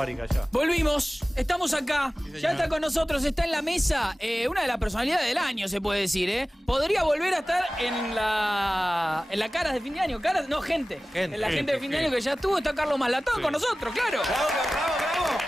fábrica ya. Volvimos, estamos acá. ya está con nosotros, está en la mesa eh, una de las personalidades del año, se puede decir, ¿eh? Podría volver a estar en la en la caras de fin de año. Caras, no, gente. Gente, en la gente, gente, de fin de año que ya estuvo, está Carlos Malatón Sí. con nosotros, claro. ¡Bravo, bravo, bravo!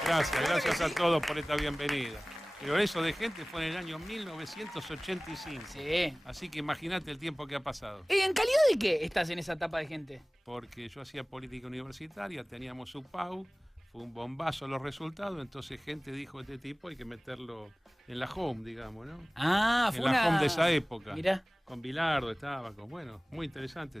Gracias, gracias a todos por esta bienvenida. Pero eso de gente fue en el año 1985. Sí. Así que imagínate el tiempo que ha pasado. Eh, ¿En calidad de qué estás en esa etapa de gente? Porque yo hacía política universitaria, teníamos su PAU, fue un bombazo los resultados, entonces gente dijo, este tipo hay que meterlo en la home, digamos, ¿no? Ah, fue en la una... home de esa época. Mirá, Con Bilardo estaba, con, bueno, muy interesante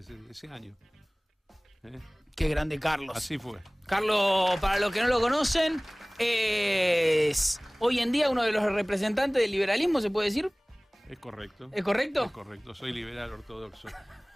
ese, ese año. ¿Eh? qué grande Carlos. Así fue. Carlos, para los que no lo conocen, es hoy en día uno de los representantes del liberalismo, ¿se puede decir? Es correcto. ¿Es correcto? Es correcto, soy liberal ortodoxo.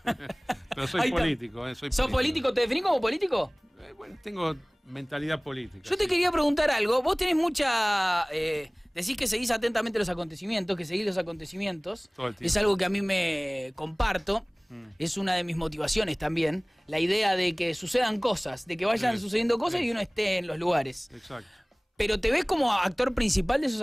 Pero soy político, ¿eh? Soy ¿Sos político? ¿Te definís como político? Eh, bueno, tengo mentalidad política. Yo te sí. quería preguntar algo. Vos tenés mucha. eh, decís que seguís atentamente los acontecimientos, que seguís los acontecimientos. Todo el tiempo. Es algo que a mí me comparto. Mm. Es una de mis motivaciones también. La idea de que sucedan cosas, de que vayan Sí, sucediendo cosas sí. y uno esté en los lugares. Exacto. Pero ¿te ves como actor principal de esos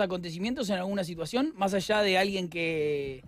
acontecimientos en alguna situación? Más allá de alguien que.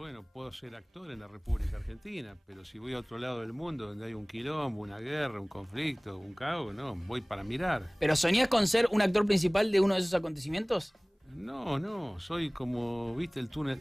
Bueno, puedo ser actor en la República Argentina, pero si voy a otro lado del mundo donde hay un quilombo, una guerra, un conflicto, un caos, no, voy para mirar. ¿Pero soñás con ser un actor principal de uno de esos acontecimientos? No, no, soy como, ¿viste el túnel?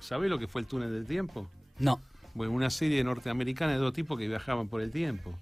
¿Sabés lo que fue el túnel del tiempo? No. Bueno, una serie norteamericana de dos tipos que viajaban por el tiempo.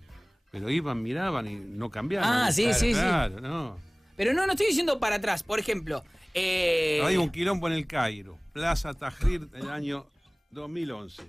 Pero iban, miraban y no cambiaban. Ah, sí, Claro, sí, sí. Claro, no. Pero no, no estoy diciendo para atrás. Por ejemplo, eh, Hay un quilombo en el Cairo, Plaza Tahrir del año 2011,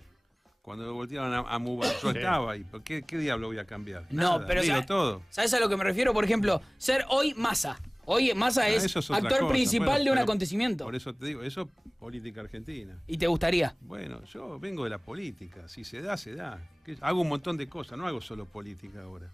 cuando lo voltearon a, a Mubarak. Yo estaba ahí, ¿pero qué, qué diablo voy a cambiar? No, Nada, pero digo ¿sabes, todo. ¿sabes a lo que me refiero? Por ejemplo, ser hoy masa. Hoy masa Ah, es, actor cosa, principal bueno, de un pero acontecimiento. Por eso te digo, eso es política argentina. ¿Y te gustaría? Bueno, yo vengo de la política, si se da, se da. ¿Qué- Hago un montón de cosas, no hago solo política ahora.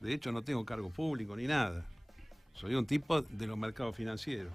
De hecho, no tengo cargo público ni nada. Soy un tipo de los mercados financieros.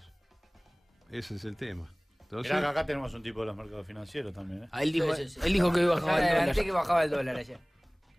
Ese es el tema. Entonces, Mirá que acá tenemos un tipo de los mercados financieros también, ¿eh? Ah, él, dijo, Sí, sí, sí. él dijo que iba a bajar el dólar. que bajaba el dólar ayer.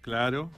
Claro,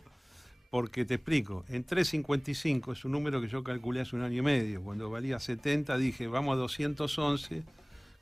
porque te explico, en 3.55 es un número que yo calculé hace un año y medio. Cuando valía 70 dije, vamos a 211,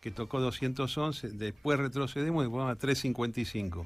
que tocó 211, después retrocedemos y vamos a 3.55.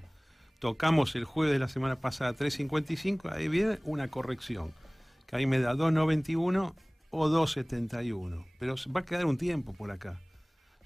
Tocamos el jueves de la semana pasada 3.55, ahí viene una corrección, que ahí me da 2.91 o 2.71. Pero va a quedar un tiempo por acá.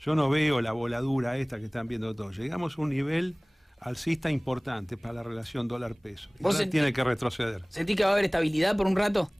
Yo no veo la voladura esta que están viendo todos. Llegamos a un nivel alcista importante para la relación dólar-peso. Y ¿Vos sentí- tiene que retroceder. ¿Sentís que va a haber estabilidad por un rato?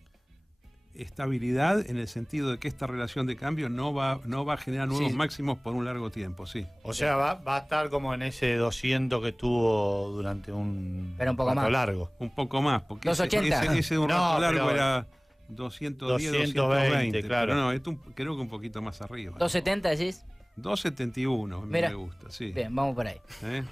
Estabilidad en el sentido de que esta relación de cambio no va, no va a generar nuevos Sí. máximos por un largo tiempo, sí. O sea, va, va a estar como en ese 200 que tuvo durante un, Pero un poco rato más. largo. Un poco más, porque ese, 280. ese- ese de un No, rato largo pero- era 210, 220, 220, claro. Pero no, esto un- creo que un poquito más arriba. 270 decís. 271, a mí Mira. me gusta, sí. Bien, vamos por ahí. ¿Eh?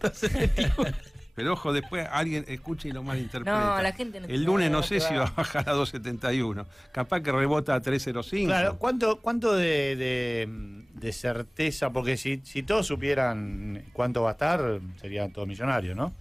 Pero ojo, después alguien escucha y lo malinterpreta. No, la gente no- El lunes no sé si va. va a bajar a 271. Capaz que rebota a 305. Claro, ¿cuánto, cuánto de, de- de certeza? Porque si, si todos supieran cuánto va a estar, serían todos millonarios, ¿no?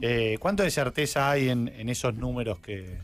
Eh, ¿Cuánto de certeza hay en, en esos números que...?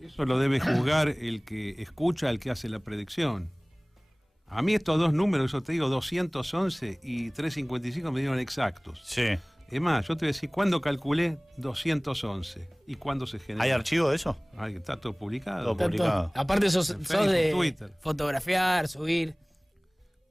Eso lo debe juzgar el que escucha, el que hace la predicción. A mí estos dos números, yo te digo 211 y 355 me dieron exactos. Sí. Es más, yo te voy a decir cuándo calculé 211 y cuándo se generó. ¿Hay archivo de eso? Ay, está todo publicado. Todo publicado. Aparte sos, de Twitter. fotografiar, subir.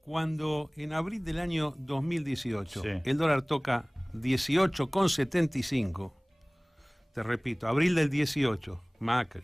Cuando en abril del año 2018 Sí. el dólar toca 18,75, te repito, abril del 18, Macri,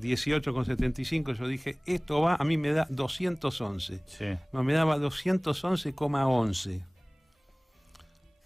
18,75, yo dije, esto va, a mí me da 211. Sí. No, me daba 211,11.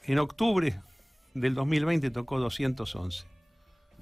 En octubre del 2020 tocó 211.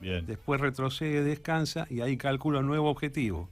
Bien. Después retrocede, descansa y ahí calculo nuevo objetivo.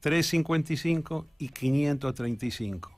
355 y 535.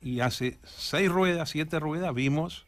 Y hace seis ruedas, siete ruedas, vimos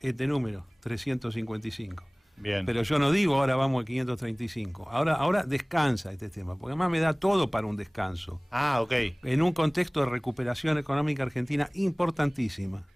este número, 355. Bien. Pero yo no digo ahora vamos a 535. Ahora, ahora descansa este tema, porque además me da todo para un descanso. ah, ok. En un contexto de recuperación económica argentina importantísima.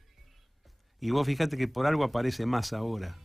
Y vos fíjate que por algo aparece más ahora.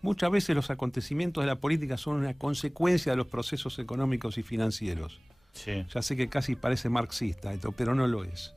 Muchas veces los acontecimientos de la política son una consecuencia de los procesos económicos y financieros. Sí. Ya sé que casi parece marxista esto, pero no lo es.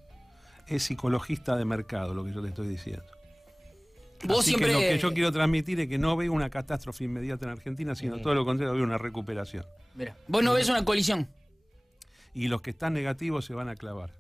Es psicologista de mercado lo que yo te estoy diciendo. Vos Así siempre. que lo que yo quiero transmitir es que no veo una catástrofe inmediata en Argentina, sino Mm. todo lo contrario, veo una recuperación. Mira. Vos no ves una colisión. Y los que están negativos se van a clavar.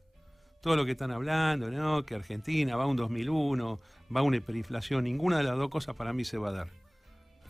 Todo lo que están hablando, ¿no? que Argentina va a un 2001, va a una hiperinflación, ninguna de las dos cosas para mí se va a dar.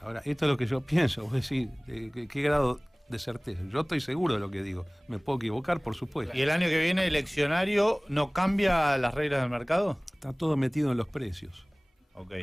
Ahora, esto es lo que yo pienso, vos decís, ¿de ¿qué, qué grado de certeza? Yo estoy seguro de lo que digo. Me puedo equivocar, por supuesto. ¿Y el año que viene eleccionario no cambia las reglas del mercado? Está todo metido en los precios.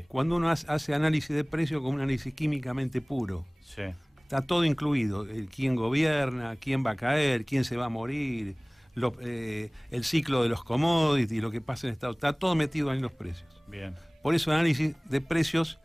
Cuando uno hace- análisis de precios con un análisis químicamente puro, sí. está todo incluido. El quién gobierna, quién va a caer, quién se va a morir, lo- eh, el ciclo de los commodities, lo que pasa en el Estado. Está todo metido ahí en los precios. Bien. Por eso el análisis de precios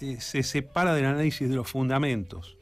eh, se separa del análisis de los fundamentos.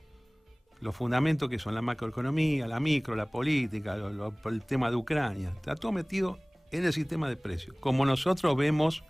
Los fundamentos que son la macroeconomía, la micro, la política, lo- lo- el tema de Ucrania. Está todo metido en el sistema de precios. Como nosotros vemos eh,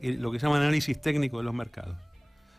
lo que se llama análisis técnico de los mercados.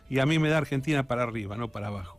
Y a mí me da Argentina para arriba, no para abajo.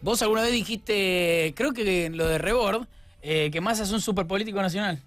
Vos alguna vez dijiste, creo que lo de Rebord, eh, que Massa es un superpolítico nacional.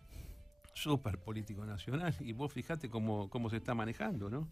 Súper político nacional. Y vos fijate cómo, cómo se está manejando, ¿no?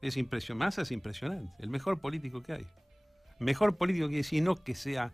Es impresionante. Massa es impresionante. El mejor político que hay. Mejor político que decir no que sea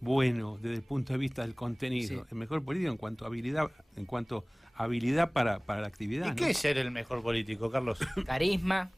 bueno desde el punto de vista del contenido. Sí. El mejor político en cuanto a habilidad, en cuanto a habilidad para, para la actividad. ¿Y ¿no? qué es ser el mejor político, Carlos? Carisma.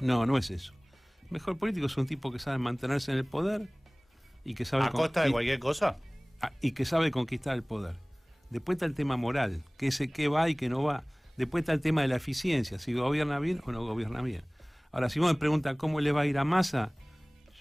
No, no es eso. El mejor político es un tipo que sabe mantenerse en el poder y que sabe ¿A costa de cualquier cosa? Ah, y que sabe conquistar el poder. Después está el tema moral, que es qué va y qué no va. Después está el tema de la eficiencia, si gobierna bien o no gobierna bien. Ahora, si vos me preguntas cómo le va a ir a Massa,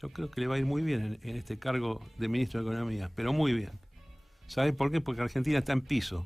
yo creo que le va a ir muy bien en, en este cargo de ministro de Economía, pero muy bien. ¿Sabes por qué? Porque Argentina está en piso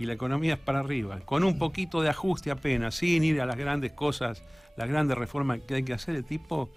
y la economía es para arriba, con un poquito de ajuste apenas, sin ir a las grandes cosas, las grandes reformas que hay que hacer, el tipo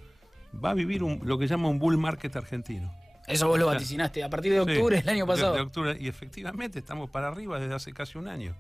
va a vivir un- lo que llama un bull market argentino. Eso vos lo vaticinaste a partir de octubre del año de- pasado. de octubre, y efectivamente estamos para arriba desde hace casi un año.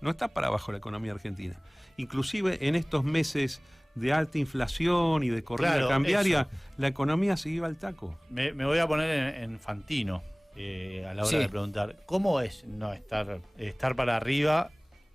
No está para abajo la economía argentina. Inclusive en estos meses de alta inflación y de corrida Claro, cambiaria, eso. la economía se iba al taco. Me, me voy a poner en, en Fantino eh, a la hora Sí. de preguntar. ¿Cómo es no estar, estar para arriba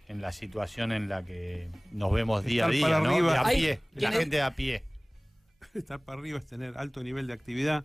en la situación en la que nos vemos día a día? para ¿no? arriba. De a pie, la gente de a pie. Estar para arriba es tener alto nivel de actividad,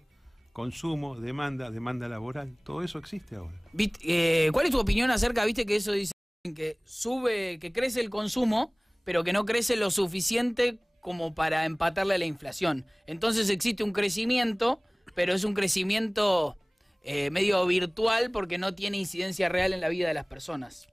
consumo, demanda, demanda laboral. Todo eso existe ahora. Vit- eh, ¿Cuál es tu opinión acerca, viste, que eso dice que sube, que crece el consumo, pero que no crece lo suficiente como para empatarle a la inflación? Entonces existe un crecimiento, pero es un crecimiento eh, medio virtual porque no tiene incidencia real en la vida de las personas.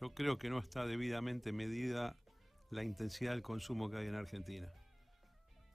Yo creo que no está debidamente medida la intensidad del consumo que hay en Argentina.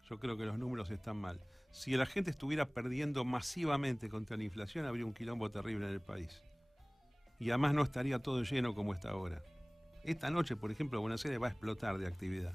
Yo creo que los números están mal. Si la gente estuviera perdiendo masivamente contra la inflación, habría un quilombo terrible en el país. Y además no estaría todo lleno como está ahora. Esta noche, por ejemplo, Buenos Aires va a explotar de actividad.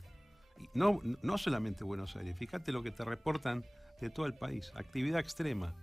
Y no, no solamente Buenos Aires, fíjate lo que te reportan de todo el país. Actividad extrema.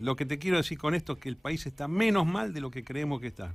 Lo que te quiero decir con esto es que el país está menos mal de lo que creemos que está.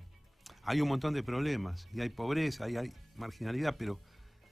Hay un montón de problemas, y hay pobreza, y hay marginalidad, pero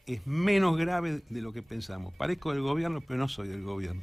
es menos grave de lo que pensamos. Parezco del gobierno, pero no soy del gobierno.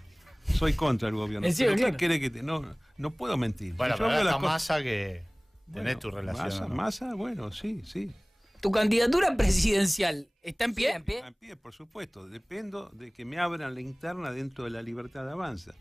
Soy contra el gobierno. En serio, Pero ¿qué claro. querés que te.? No, no puedo mentir. Bueno, Si pero cosas- masa que tenés Bueno, tu relación. Massa, ¿no? Massa, bueno, sí, sí. ¿Tu candidatura presidencial está en pie? ¿En pie? En pie, por supuesto. Dependo de que me abran la interna dentro de la libertad de avanza.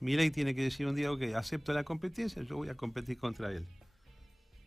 Mi ley tiene que decir un día, ok, acepto la competencia, yo voy a competir contra él.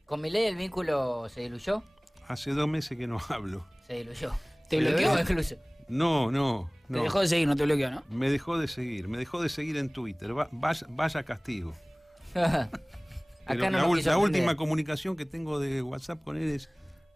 ¿Con mi ley el vínculo se diluyó? Hace dos meses que no hablo. Se diluyó. ¿Te Lo bloqueó? incluso. No, no, Te no. dejó de seguir, no te bloqueó, ¿no? Me dejó de seguir, me dejó de seguir en Twitter. Va- vaya, vaya castigo. Acá no la, la última comunicación que tengo de WhatsApp con él es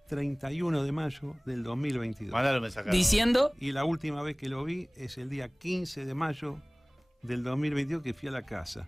31 de mayo del 2022. Mándale un mensaje. Diciendo, Y la última vez que lo vi es el día 15 de mayo del 2022 que fui a la casa.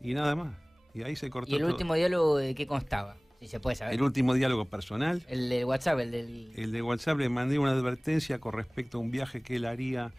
Y nada más. Y ahí se cortó ¿Y el todo. último diálogo de qué constaba? Si se puede saber. El último diálogo personal. El de WhatsApp, el del... El de WhatsApp le mandé una advertencia con respecto a un viaje que él haría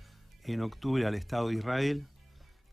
en octubre al Estado de Israel.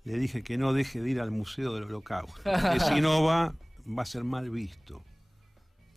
Le dije que no deje de ir al Museo del Holocausto. Que si no va, va a ser mal visto.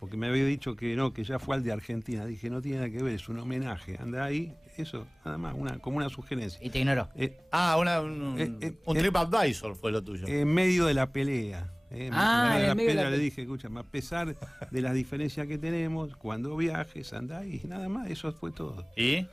porque me había dicho que no, que ya fue al de Argentina. Dije, no tiene nada que ver, es un homenaje. Anda ahí, eso, nada más, una, como una sugerencia. Y te ignoró. Eh, Ah, una- un, Eh, eh, un eh. TripAdvisor fue lo tuyo. en medio de la pelea. eh, Ah, en en medio de la pelea le dije, escúchame, a pesar de las diferencias que tenemos, cuando viajes, anda ahí, nada más, eso fue todo. ¿Y?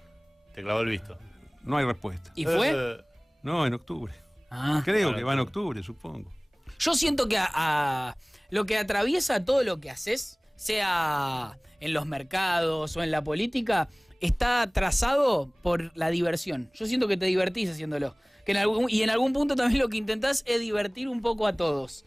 Te clavó el visto. No hay respuesta. ¿Y fue? No, en octubre. Ah. Creo que va en octubre, supongo. Yo siento que a, a- lo que atraviesa todo lo que haces, sea en los mercados o en la política, está trazado por la diversión. Yo siento que te divertís haciéndolo. Que en algún, y en algún punto también lo que intentás es divertir un poco a todos.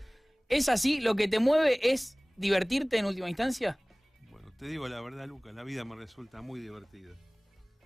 ¿Es así? ¿Lo que te mueve es divertirte en última instancia? Bueno, te digo la verdad, Lucas, la vida me resulta muy divertida.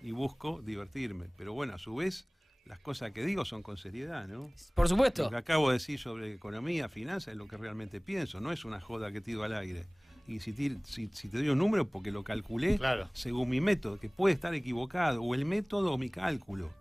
Y busco divertirme. Pero bueno, a su vez, las cosas que digo son con seriedad, ¿no? Por supuesto. Lo que acabo de decir sobre economía, finanzas, es lo que realmente pienso, no es una joda que tiro al aire. Y si, ti- si, si te doy un número, porque lo calculé Claro. según mi método, que puede estar equivocado, o el método o mi cálculo.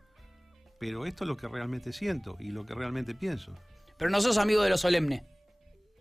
Pero esto es lo que realmente siento y lo que realmente pienso. Pero no sos amigo de lo solemne.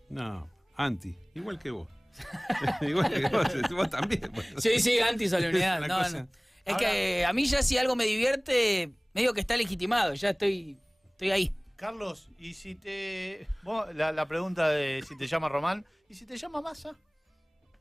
No, anti, igual que vos. igual que vos, vos también. bueno. Sí, sí, anti-solemnidad. La No, cosa- no. Es que a mí ya si algo me divierte, medio que está legitimado. Ya estoy, estoy ahí. Carlos, y si te. vos, la, la pregunta de si te llama Román, ¿y si te llama Massa?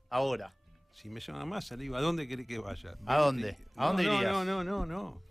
Ahora. Si me llama más, le digo, ¿a dónde querés que vaya? ¿A dónde? ¿A dónde no, irías? No, no, no, no.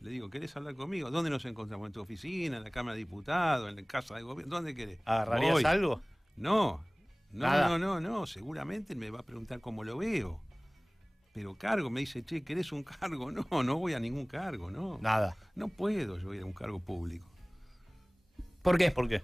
Le digo, ¿querés hablar conmigo? ¿Dónde nos encontramos? ¿En tu oficina? ¿En la Cámara de Diputados? ¿En la Casa de Gobierno? ¿Dónde querés? ¿Agarrarías Voy. algo? No, no, Nada. no, no, no. Seguramente me va a preguntar cómo lo veo. Pero cargo, me dice, che, ¿querés un cargo? No, no voy a ningún cargo, no. Nada. No puedo yo ir a un cargo público. ¿Por qué? ¿Por qué?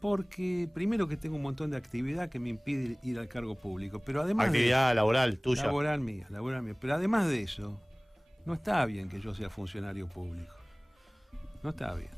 Porque primero que tengo un montón de actividad que me impide ir al cargo público. Pero además de Actividad laboral tuya. Laboral mía, laboral mía. Pero además de eso, no está bien que yo sea funcionario público. No está bien.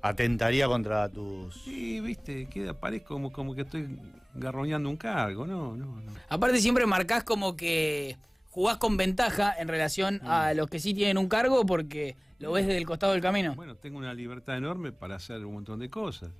Atentaría contra tus. Sí, viste, queda, parezco como, como que estoy garroñando un cargo. No, no, no. Aparte siempre marcás como que jugás con ventaja en relación a los que sí tienen un cargo porque lo ves desde el costado del camino. Bueno, tengo una libertad enorme para hacer un montón de cosas.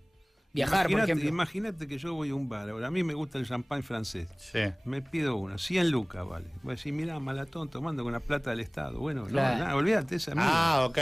Viajar, por Imaginate- ejemplo. Imagínate que yo voy a un bar. Ahora, a mí me gusta el champán francés. Sí. Me pido uno, 100 lucas, vale. Voy a decir, mirá, malatón tomando con la plata del Estado. Bueno, Claro. no, nada, olvídate, esa mía. Ah, ok.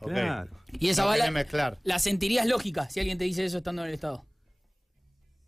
ok. claro. Y esa No bala mezclar. la sentirías lógica si alguien te dice eso estando en el Estado.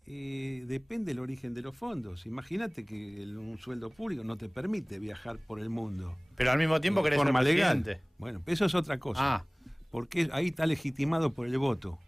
Eh, depende del origen de los fondos. Imagínate que el- un sueldo público no te permite viajar por el mundo. Pero al mismo tiempo de querés ser forma legal. presidente. Bueno, eso es otra cosa. Ah, Porque ahí está legitimado por el voto.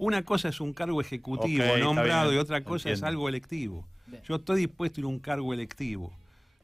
Una cosa es un cargo ejecutivo nombrado y otra cosa es algo electivo. Bien. Yo estoy dispuesto a ir a un cargo electivo.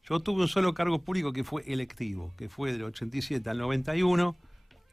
Yo tuve un solo cargo público que fue electivo, que fue del 87 al 91,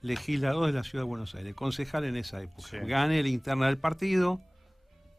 legislador de la Ciudad de Buenos Aires, concejal en esa época. Sí. Gané la interna del partido,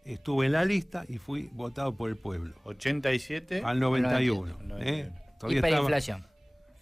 estuve en la lista y fui votado por el pueblo. 87. Al 91. Al 91. ¿eh? Estaba- Hiperinflación.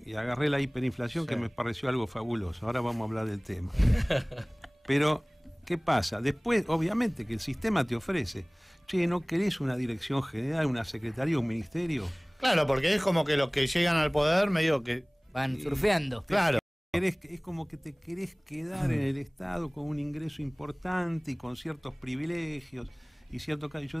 y agarré la hiperinflación que me pareció algo fabuloso. Ahora vamos a hablar del tema. Pero, ¿qué pasa? Después, obviamente, que el sistema te ofrece, che, ¿no querés una dirección general, una secretaría, un ministerio? Claro, porque es como que los que llegan al poder, medio que. Van surfeando. Claro. Querés- es como que te querés quedar en el Estado con un ingreso importante y con ciertos privilegios y cierto Yo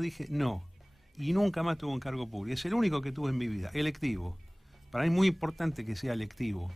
dije, no. Y nunca más tuve un cargo público. Es el único que tuve en mi vida, electivo. Para mí es muy importante que sea electivo,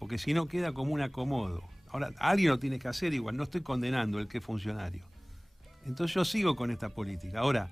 porque si no queda como un acomodo. Ahora, alguien lo tiene que hacer igual, no estoy condenando el que es funcionario. Entonces yo sigo con esta política. Ahora,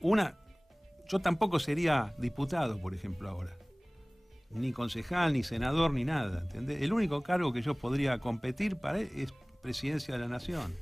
una, yo tampoco sería diputado, por ejemplo, ahora ni concejal, ni senador, ni nada. ¿entendés? El único cargo que yo podría competir para él es presidencia de la nación.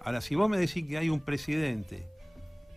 Ahora, si vos me decís que hay un presidente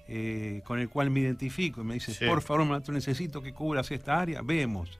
eh, con el cual me identifico y me dices, Sí. por favor, Mato, necesito que cubras esta área, vemos.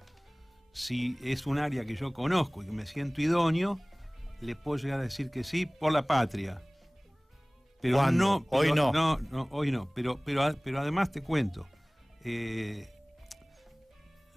Si es un área que yo conozco y que me siento idóneo, le puedo llegar a decir que sí por la patria. Pero ¿Cuándo? no, Hoy pero- no. No, no, hoy no. Pero, pero, pero además te cuento. eh,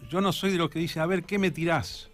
yo no soy de los que dice, a ver, ¿qué me tirás?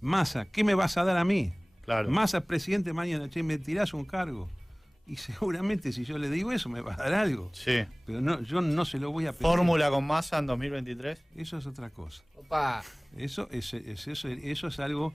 Masa, ¿qué me vas a dar a mí? Claro. Masa, presidente, mañana, che, me tirás un cargo. Y seguramente si yo le digo eso, me va a dar algo. Sí. Pero no, yo no se lo voy a pedir. Fórmula con masa en 2023. Eso es otra cosa. Opa. Eso es, es- eso, eso es algo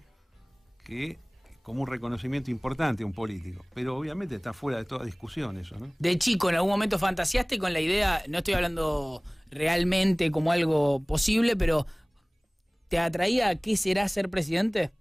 que como un reconocimiento importante a un político. Pero obviamente está fuera de toda discusión eso, ¿no? De chico, ¿en algún momento fantaseaste con la idea, no estoy hablando realmente como algo posible, pero ¿te atraía qué será ser presidente?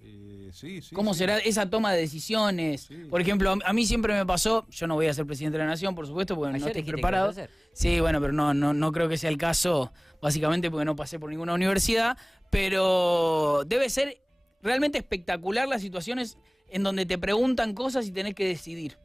Eh, sí, sí. ¿Cómo sí. será esa toma de decisiones? Sí. Por ejemplo, a- a mí siempre me pasó, yo no voy a ser presidente de la nación, por supuesto, porque no Ayer estoy dijiste que preparado. a. Sí, bueno, pero no, no, no creo que sea el caso, básicamente porque no pasé por ninguna universidad, pero debe ser realmente espectacular las situaciones en donde te preguntan cosas y tenés que decidir.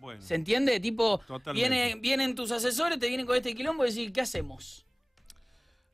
Bueno, ¿Se entiende? Tipo, Totalmente. viene, vienen tus asesores, te vienen con este quilombo y decir, ¿qué hacemos?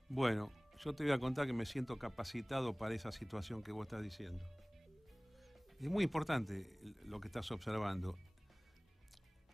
bueno, yo te voy a contar que me siento capacitado para esa situación que vos estás diciendo. Es muy importante lo que estás observando.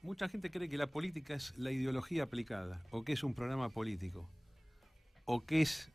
Mucha gente cree que la política es la ideología aplicada, o que es un programa político, o que es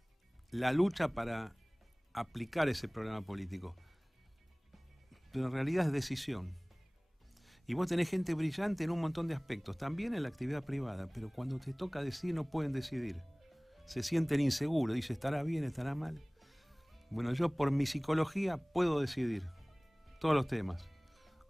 la lucha para aplicar ese programa político. Pero en realidad es decisión. Y vos tenés gente brillante en un montón de aspectos, también en la actividad privada, pero cuando te toca decidir no pueden decidir. Se sienten inseguros, dice, ¿estará bien, estará mal? Bueno, yo por mi psicología puedo decidir todos los temas.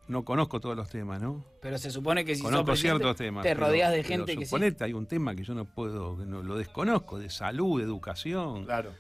No conozco todos los temas, ¿no? Pero se supone que si Conozco ciertos temas. te pero- rodeas de pero gente que sí. suponete, hay un tema que yo no puedo, que no, lo desconozco, de salud, de educación, Claro.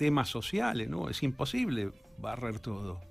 Temas sociales, ¿no? Es imposible barrer todo.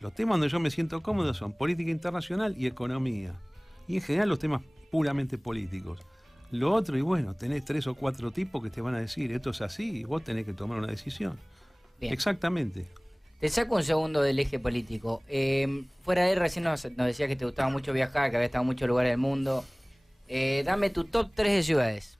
Los temas donde yo me siento cómodo son política internacional y economía. Y en general los temas puramente políticos. Lo otro, y bueno, tenés tres o cuatro tipos que te van a decir, esto es así, y vos tenés que tomar una decisión. Bien. Exactamente. Te saco un segundo del eje político. Eh, fuera de él, recién nos, nos decías que te gustaba mucho viajar, que había estado en muchos lugares del mundo. Eh, dame tu top 3 de ciudades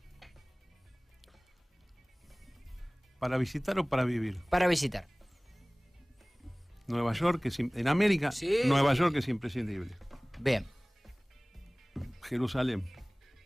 ¿Para visitar o para vivir? para visitar. Nueva York, es en América, Sí. Nueva York es imprescindible. Bien. Jerusalén,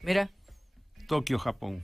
Mira, Tokio, Japón.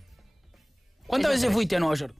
¿Cuántas veces es. fuiste a Nueva York?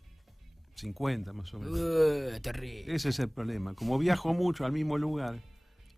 50 más o menos. Uh, terrible. Ese es el problema. Como viajo mucho al mismo lugar,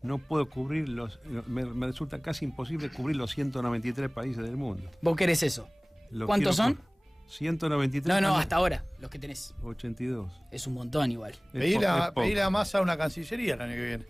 no puedo cubrir los. Me, me resulta casi imposible cubrir los 193 países del mundo. ¿Vos querés eso? Lo ¿Cuántos son? Cu- 193. No, no, hasta ahora, los que tenés. 82. Es un montón igual. Es Pedirle po- a, una cancillería el año que viene.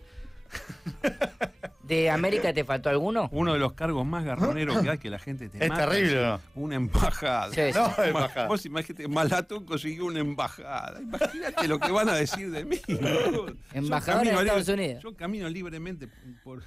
¿de América te faltó alguno? Uno de los cargos más garroneros que hay que la gente te Es mata terrible, ¿no? Una embajada. Sí, sí. No, embajada. Vos imagínate, Malatón consiguió una embajada. Imagínate lo que van a decir de mí. Yo Embajador en Estados Unidos. Yo camino libremente por,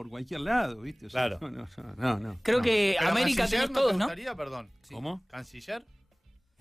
por cualquier lado, ¿viste? O sea, Claro. No, no, no. no, Creo no. que Pero América no todos, ¿no? gustaría, perdón. ¿Cómo? ¿Canciller?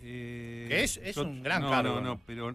Eh, Que es- es yo- un gran no, cargo, No, no, ¿no? pero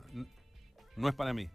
no es para mí.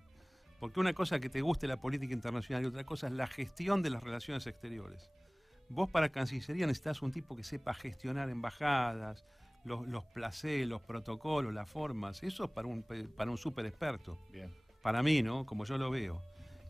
Porque una cosa es que te guste la política internacional y otra cosa es la gestión de las relaciones exteriores. Vos para Cancillería necesitas un tipo que sepa gestionar embajadas, los, los placés, los protocolos, las formas. Eso es para un, para un super experto. Bien. Para mí, ¿no? Como yo lo veo.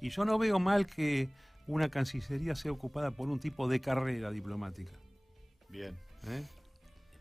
Y yo no veo mal que una Cancillería sea ocupada por un tipo de carrera diplomática. Bien. ¿eh?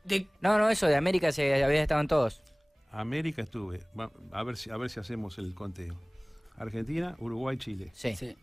De- No, no, eso, de América se había estado en todos. América estuve. A, ver si, a ver si hacemos el conteo. Argentina, Uruguay, Chile. Sí, sí.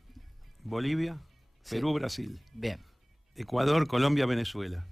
Bolivia, Sí. Perú, Brasil. bien. Ecuador, Colombia, Venezuela.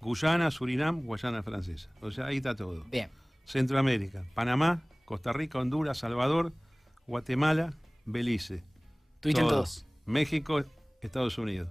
Guyana, Surinam, Guayana Francesa. O sea, ahí está todo. Bien. Centroamérica, Panamá, Costa Rica, Honduras, Salvador, Guatemala, Belice. Tuviste en Todo. todos. México, Estados Unidos.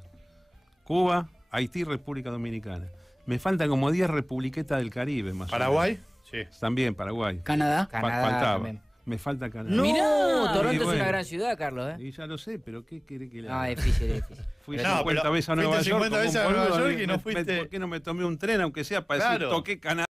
Cuba, Haití, República Dominicana. Me faltan como 10 republiquetas del Caribe, más o ¿Paraguay? menos. Sí. También, Paraguay. Canadá. Fa- Canadá faltaba. también. Me falta Canadá. No, Mirá. Toronto es una gran ciudad, Carlos, ¿eh? Y ya lo sé, pero ¿qué quiere que le Ah, haga? es difícil, es difícil. Fui No, 50 pero veces a Nueva York. 50 como veces a Nueva York y no me- fuiste- ¿Por qué no me tomé un tren, aunque sea para Claro. decir toqué Canadá?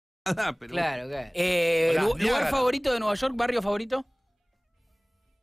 Pero Claro, claro. Eh, Hola, ¿Lugar favorito de Nueva York? ¿Barrio favorito?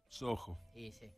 Sí, sí, sí.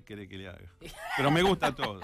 ¿Qué quiere que le haga? Pero me gusta todo.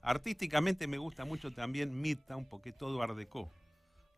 Artísticamente me gusta mucho también Midtown, porque es todo Art Deco.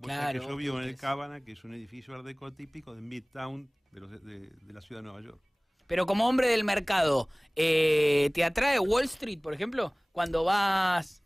Claro, que yo vivo en el. Cabana, que es un edificio Art Deco típico de Midtown de, los- de- de la ciudad de Nueva York. Pero como hombre del mercado, eh, ¿te atrae Wall Street, por ejemplo? Cuando vas...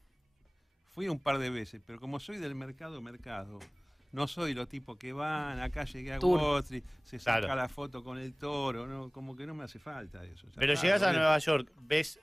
Fui un par de veces, pero como soy del mercado, mercado, no soy los tipos que van, acá llegué a Tour. Wall Street, se saca Claro. la foto con el toro, ¿no? como que no me hace falta eso. ya Pero llegas a. Nueva York, ves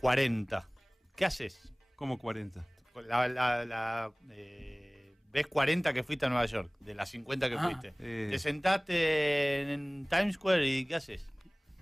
40. ¿Qué haces? Como 40. La- la- la, eh, ves 40 que fuiste a Nueva York, de las 50 que Ah. fuiste. Eh, Te sentaste en Times Square y ¿qué haces?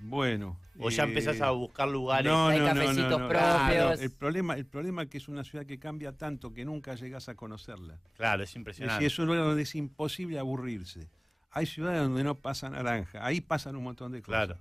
Bueno. O ya eh, empezás a buscar lugares. No, Hay no, no, no, cafecitos no. propios. El problema, el problema es que es una ciudad que cambia tanto que nunca llegas a conocerla. Claro, es Es impresionante. decir, es un lugar donde es imposible aburrirse. Hay ciudades donde no pasa naranja, ahí pasan un montón de cosas. Claro.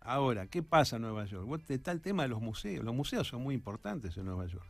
Ahora, ¿qué pasa en Nueva York? Vos- Está el tema de los museos. Los museos son muy importantes en Nueva York.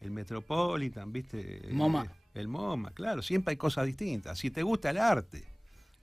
El Metropolitan, ¿viste? MoMA. Eh, El MoMA, claro. Siempre hay cosas distintas. Si te gusta el arte,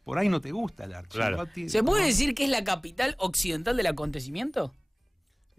por ahí no te gusta el arte. Claro. ¿Se puede decir que es la capital occidental del acontecimiento?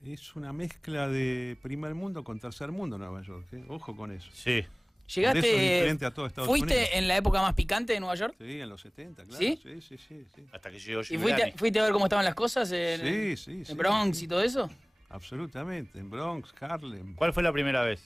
Es una mezcla de primer mundo con tercer mundo Nueva York. ¿eh? Ojo con eso. Sí. Por eso es ¿Llegaste, diferente a todo Estados fuiste Unidos. en la época más picante de Nueva York? Sí, en los 70, claro. ¿Sí? Sí, sí, sí. sí. Hasta que llegó ¿Y fuiste, fuiste a ver cómo estaban las cosas en, Sí, sí, en sí, Bronx sí. y todo eso? Absolutamente. En Bronx, Harlem. ¿Cuál fue la primera vez?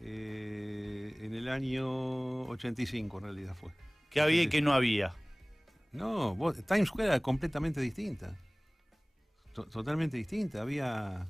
Eh, en el año 85 en realidad fue. ¿Qué había y qué no había? No, vos- Times Square era completamente distinta. To- totalmente distinta. Había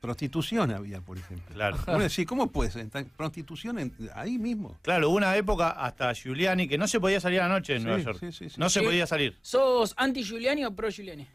prostitución, había, por ejemplo. Claro. Bueno, decís, ¿cómo puede ser? Prostitución en- ahí mismo. Claro, hubo una época hasta Giuliani que no se podía salir a la noche en Sí, Nueva York. sí, sí, sí. No se podía salir. ¿Sos anti-Giuliani o pro-Giuliani?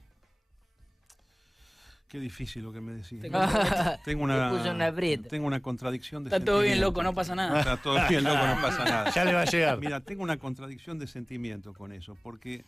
Qué difícil lo que me decís. Tengo- Tengo Te una, tengo una contradicción de Está todo bien, loco, no pasa nada. Está todo bien, loco, no pasa nada. Ya le va a llegar. Mira, tengo una contradicción de sentimiento con eso, porque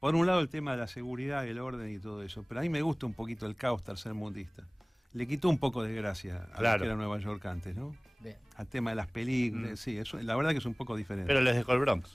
por un lado el tema de la seguridad, el orden y todo eso, pero a mí me gusta un poquito el caos tercermundista. Le quitó un poco de gracia a lo Claro. que era Nueva York antes, ¿no? Bien. Al tema de las películas, Mm. sí, eso, la verdad que es un poco diferente. Pero les dejó el Bronx.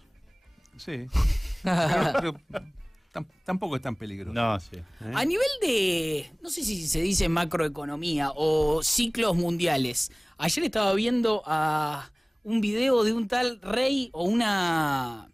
sí. pero, pero tam- tampoco es tan peligroso. No, sí. ¿eh? A nivel de, no sé si se dice macroeconomía o ciclos mundiales, ayer estaba viendo a un video de un tal rey o una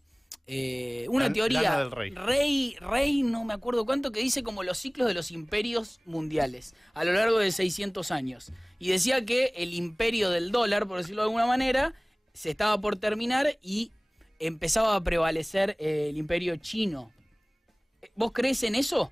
eh, una Lan- teoría del Rey. rey rey no me acuerdo cuánto que dice como los ciclos de los imperios mundiales a lo largo de 600 años y decía que el imperio del dólar por decirlo de alguna manera se estaba por terminar y empezaba a prevalecer eh, el imperio chino ¿Vos crees en eso?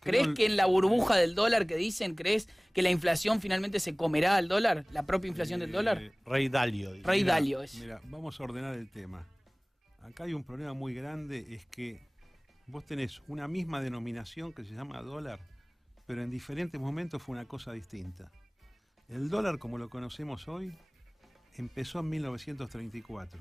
¿Crees que en la burbuja del dólar que dicen, crees que la inflación finalmente se comerá al dólar? ¿La propia inflación del dólar? Eh, Rey Dalio. dice. Rey Mirá, Dalio es. Mira, vamos a ordenar el tema. Acá hay un problema muy grande, es que vos tenés una misma denominación que se llama dólar, pero en diferentes momentos fue una cosa distinta. El dólar, como lo conocemos hoy, empezó en 1934,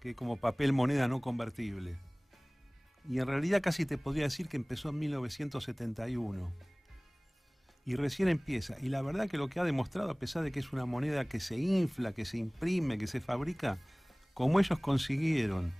que como papel moneda no convertible. Y en realidad casi te podría decir que empezó en 1971 y recién empieza. Y la verdad que lo que ha demostrado, a pesar de que es una moneda que se infla, que se imprime, que se fabrica, como ellos consiguieron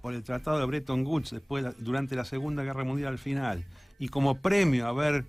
por el Tratado de Bretton Woods después, durante la Segunda Guerra Mundial al final, y como premio a haber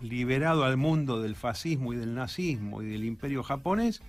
liberado al mundo del fascismo y del nazismo y del imperio japonés,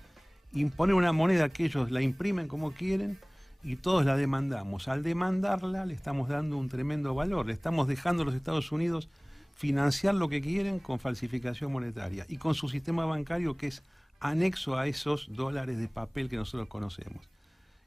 imponer una moneda que ellos la imprimen como quieren y todos la demandamos. Al demandarla le estamos dando un tremendo valor, le estamos dejando a los Estados Unidos financiar lo que quieren con falsificación monetaria y con su sistema bancario que es anexo a esos dólares de papel que nosotros conocemos.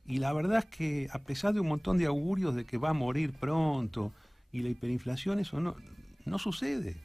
Y la verdad es que a pesar de un montón de augurios de que va a morir pronto y la hiperinflación, eso no, no sucede.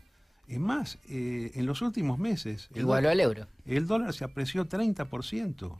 Es más, eh, en los últimos meses Igualó al euro. el dólar se apreció 30%.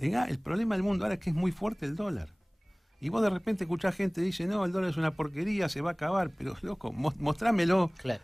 Oiga, El problema del mundo ahora es que es muy fuerte el dólar. Y vos de repente escuchás gente que dice, no, el dólar es una porquería, se va a acabar. Pero, loco, mos- mostrámelo Claro.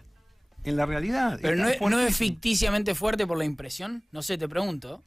en la realidad. Pero no es, no es fuertísimo. ficticiamente fuerte por la impresión. No sé, te pregunto.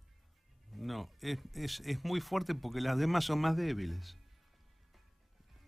No, es, es- es muy fuerte porque las demás son más débiles.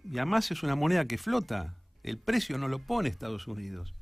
Y además es una moneda que flota. El precio no lo pone Estados Unidos.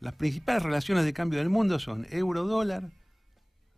Las principales relaciones de cambio del mundo son euro-dólar,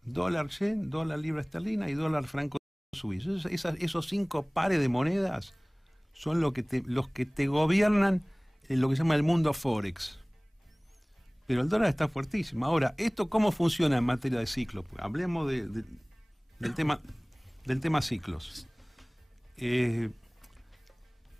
dólar-yen, dólar libra esterlina y dólar franco suizo. Esas- esas- esos cinco pares de monedas son lo que te- los que te gobiernan en lo que se llama el mundo forex. Pero el dólar está fuertísimo. Ahora, ¿esto cómo funciona en materia de ciclo? Pues hablemos de- de- del, tema, del tema ciclos. Eh,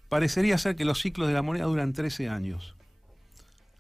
parecería ser que los ciclos de la moneda duran 13 años.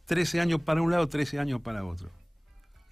13 años para un lado, 13 años para otro.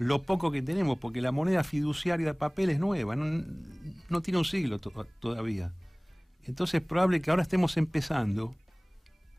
Lo poco que tenemos, porque la moneda fiduciaria de papel es nueva, no, tiene un siglo to- todavía. Entonces es probable que ahora estemos empezando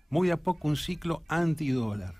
muy a poco un ciclo antidólar.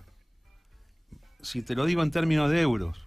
Si te lo digo en términos de euros,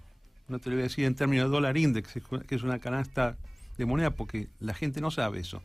no te lo voy a decir en términos de dólar index, que es una canasta de moneda, porque la gente no sabe eso.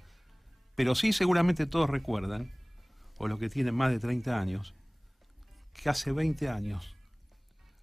Pero sí seguramente todos recuerdan, o los que tienen más de 30 años, que hace 20 años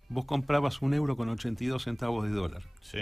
vos comprabas un euro con 82 centavos de dólar. Sí.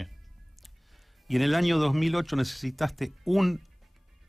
Y en el año 2008 necesitaste un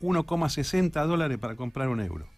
1,60 dólares para comprar un euro.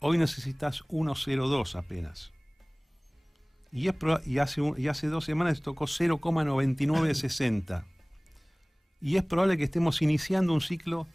Hoy necesitas 1,02 apenas. Y, es y, hace un- y hace dos semanas tocó 0,9960. Y es probable que estemos iniciando un ciclo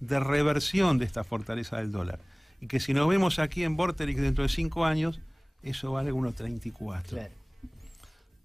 de reversión de esta fortaleza del dólar. Y que si nos vemos aquí en Vorterix dentro de cinco años, eso vale 1,34. Claro.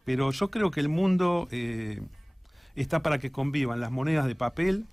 Pero yo creo que el mundo eh, está para que convivan las monedas de papel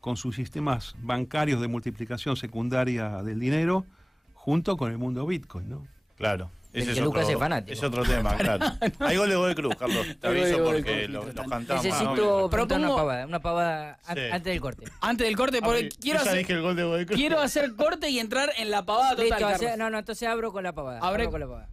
con sus sistemas bancarios de multiplicación secundaria del dinero, junto con el mundo Bitcoin, ¿no? Claro. Del que Lucas es fanático. Es otro tema, claro. Hay gol de Godoy Cruz, Carlos. Te aviso porque Cruz, lo, cantamos. Necesito preguntar una Propongo- pavada, una pavada Sí. antes del corte. Antes del corte, porque Ah, quiero hacer, dije el gol de Cruz. quiero hacer corte y entrar en la pavada total, Listo, hace- no, no, entonces abro con la pavada. Abre- abro con la pavada.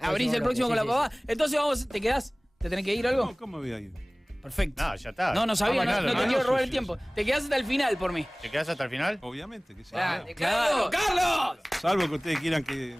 El Abrís el bloque, próximo sí, con la sí, pavada. sí. Entonces vamos, ¿te quedás? ¿Te tenés que ir algo? No, ¿Cómo voy a ir? Perfecto. No, ya está. No, no sabía, Vamos a no, te quiero robar el tiempo. Te quedás hasta el final por mí. ¿Te quedas hasta el final? Obviamente que sí. Claro, ¡Claro! ¡Carlos! Salvo que ustedes quieran que,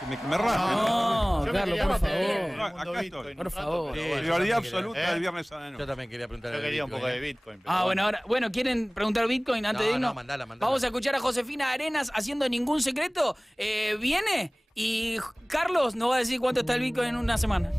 que me, que me raspen, ¿no? No, Carlos, por favor. el mundo Acá estoy. Por favor. Prioridad también quería- absoluta ¿Eh? del viernes a la Yo también quería preguntar. Yo quería un poco de ¿eh? Bitcoin. pero Ah, bueno, ahora, bueno, ¿quieren preguntar Bitcoin antes No, de irnos? no, mandala, mandala. Vamos a escuchar a Josefina Arenas haciendo ningún secreto. Eh, viene y Carlos nos va a decir cuánto está el Bitcoin en una semana.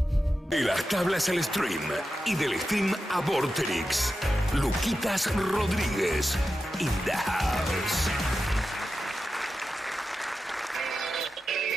De las tablas al stream y del stream a Vorterix. Luquitas Rodríguez in the house.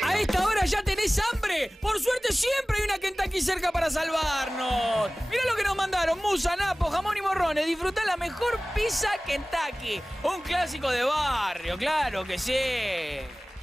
A esta hora ya tenés hambre. Por suerte siempre hay una Kentucky cerca para salvarnos. Mira lo que nos mandaron. Musa, napo, jamón y morrones. Disfrutá la mejor pizza Kentucky. Un clásico de barrio, claro que sí.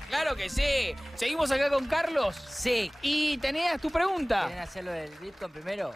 Claro que sí. Seguimos acá con Carlos. Sí. Y tenías tu pregunta. ¿Quieren hacer lo del Bitcoin primero?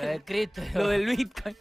Lo del Cristo. Lo del Bitcoin.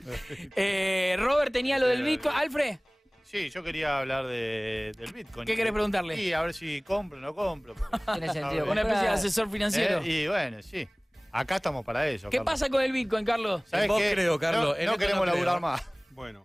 Eh, Robert tenía lo del Bitcoin. Alfred, Sí, yo quería hablar de, del Bitcoin. ¿Qué querés preguntarle? Sí, a ver si compro o no compro. Tiene sentido. una especie de comprar. asesor financiero. Eh, y bueno, sí. Acá estamos para eso. ¿Qué Carlos. pasa con el Bitcoin, Carlos? ¿Sabés En vos qué? creo, Carlos, No, esto queremos no creo. laburar más. Bueno,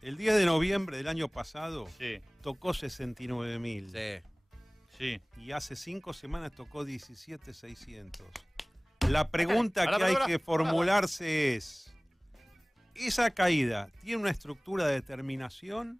el 10 de noviembre del año pasado Sí, tocó 69 mil. Sí. Sí. Y hace cinco semanas tocó 17,600. La pregunta que hay que formularse es, ¿esa caída tiene una estructura de determinación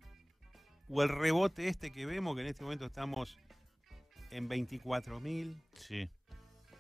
o el rebote este que vemos, que en este momento estamos en 24.000, Sí.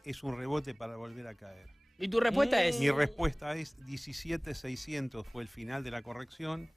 es un rebote para volver a caer? Y tu respuesta es... Mi respuesta es 17,600 fue el final de la corrección,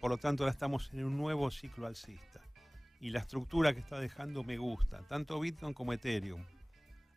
por lo tanto ahora estamos en un nuevo ciclo alcista. Y la estructura que está dejando me gusta, tanto Bitcoin como Ethereum.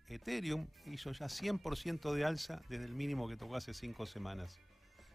Ethereum hizo ya 100% de alza desde el mínimo que tocó hace cinco semanas.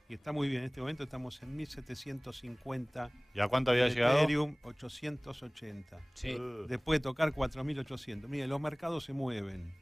Y está muy bien, en este momento estamos en 1750. ¿Y a cuánto había llegado? Ethereum 880 Sí. Uh, después de tocar 4.800. Mire, los mercados se mueven.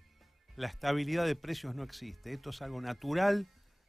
La estabilidad de precios no existe. Esto es algo natural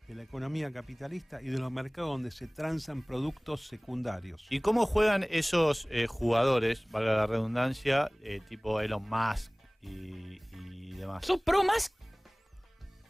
de la economía capitalista y de los mercados donde se transan productos secundarios. ¿Y cómo juegan esos eh, jugadores, valga la redundancia, eh, tipo Elon Musk y, y demás? ¿Sos pro más?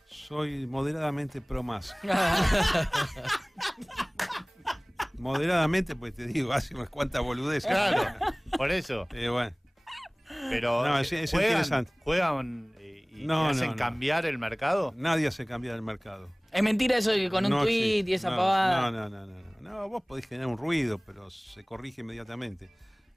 Soy moderadamente pro más. moderadamente, pues te digo, hace unas cuantas boludeces. Claro, por eso. Eh, bueno. Pero No, es- es juegan, interesante. juegan y No, hacen no, no. cambiar el mercado. Nadie hace cambiar el mercado. Es mentira eso de que con un No tweet existe. y esa no, pavada. No, no, no, no, no. No, vos podés generar un ruido, pero se corrige inmediatamente.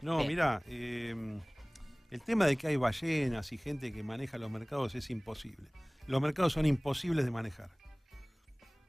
No, Bien. mirá, eh, el tema de que hay ballenas y gente que maneja los mercados es imposible. Los mercados son imposibles de manejar.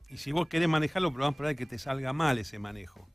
Y si vos querés manejarlo, pero vamos a esperar que te salga mal ese manejo.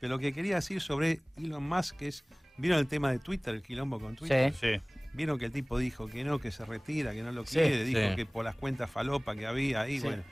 Pero lo que quería decir sobre Elon Musk es, ¿vieron el tema de Twitter, el quilombo con Twitter? Sí. Sí. Vieron que el tipo dijo que no, que se retira, que no lo Sí, quiere, dijo sí. que por las cuentas falopa que había ahí, Sí. bueno,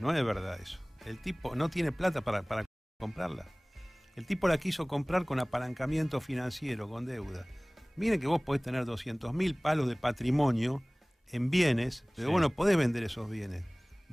no es verdad eso. El tipo no tiene plata para, para comprarla. El tipo la quiso comprar con apalancamiento financiero, con deuda. Miren que vos podés tener 200 mil palos de patrimonio en bienes, pero Sí. vos no podés vender esos bienes.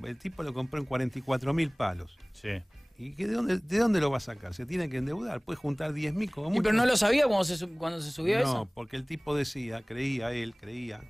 El tipo lo compró en 44 mil palos. Sí. ¿Y que de, dónde, de dónde lo va a sacar? Se tiene que endeudar, puede juntar 10 mil como Y mucho. pero no lo sabía cuando se, cuando se subió No, eso. porque el tipo decía, creía él, creía,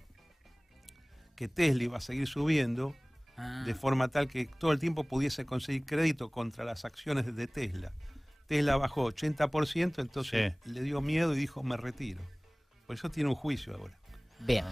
que Tesla iba a seguir subiendo Ah. de forma tal que todo el tiempo pudiese conseguir crédito contra las acciones de Tesla. Tesla bajó 80%, entonces le dio miedo y dijo, me retiro. Por eso tiene un juicio ahora. Bien.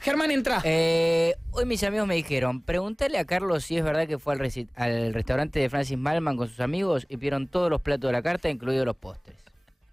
Germán, entra. Eh, hoy mis amigos me dijeron, pregúntale a Carlos si es verdad que fue al restaurante de Francis Malman con sus amigos y pidieron todos los platos de la carta, incluidos los postres.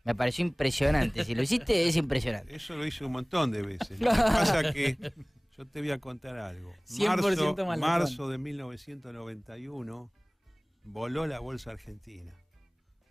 Me pareció impresionante. Si lo hiciste, es impresionante. Eso lo hice un montón de veces. Lo que pasa que yo te voy a contar algo. 100% Marzo, marzo de 1991 voló la bolsa argentina.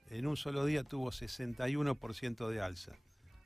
En un solo día tuvo 61% de alza.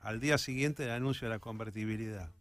Al día siguiente el anuncio de la convertibilidad.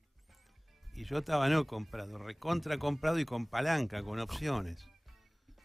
Y yo estaba no comprado, recontra comprado y con palanca, con opciones.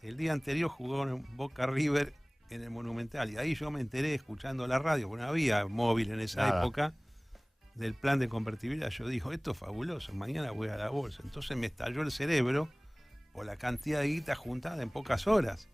El día anterior jugó en Boca River en el Monumental y ahí yo me enteré escuchando la radio, porque no había móvil en esa Nada. época, del plan de convertibilidad. Yo digo, esto es fabuloso, mañana voy a la bolsa. Entonces me estalló el cerebro por la cantidad de guita juntada en pocas horas.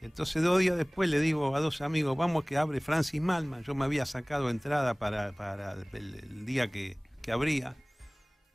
Entonces dos días después le digo a dos amigos, vamos que abre Francis Malman. Yo me había sacado entrada para, para el, el día que, que abría.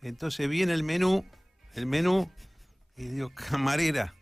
Entonces viene el menú, el menú, y digo, camarera,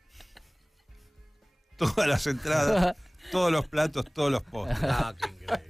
todas las entradas, todos los platos, todos los postres. Ah, qué increíble.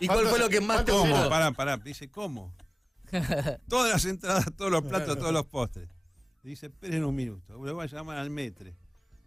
¿Y cuál fue lo que más te ¿Cómo? gustó? Pará, pará. Dice, ¿cómo? Todas las entradas, todos los platos, todos los postres. Dice, esperen un minuto, le voy a llamar al metre.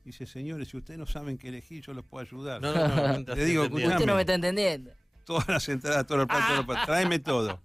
Dice, señores, si ustedes no saben qué elegir, yo los puedo ayudar. No, no, no. no, no Te digo. Usted no me está entendiendo. Todas las entradas, todos los platos, todos los platos. Tráeme todo.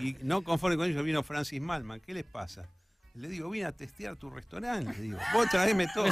Y no conforme con ello vino Francis Malman. ¿Qué les pasa? Le digo, vine a testear tu restaurante. Le digo, vos traeme todo.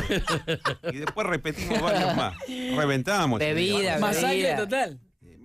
Y después repetimos varios más. Reventamos. Bebida, Eh, Masacre bebida. total.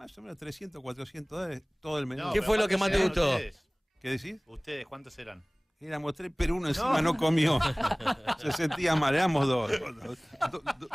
Más o menos 300, 400 dólares todo el menú. No, ¿Qué fue lo que más te ¿cuántos eran gustó? Ustedes? ¿Qué decís? ¿Ustedes cuántos eran? Éramos tres, pero uno encima no, comió. Se sentía mal, éramos dos. dos- dos- dos-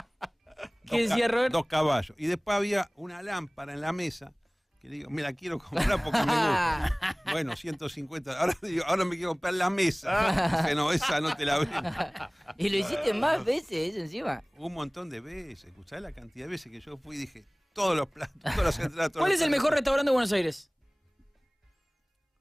¿Qué dos decía Robert? Dos caballos. Y después había una lámpara en la mesa que le digo, me la quiero comprar porque me gusta. Bueno, 150. Ahora, digo, ahora me quiero comprar la mesa. Dice, no, esa no te la vendo. Y lo hiciste más veces eso encima. Un montón de veces. ¿Sabes la cantidad de veces que yo fui y dije, todos los platos, todas las entradas. ¿Cuál es el mejor restaurante de Buenos Aires?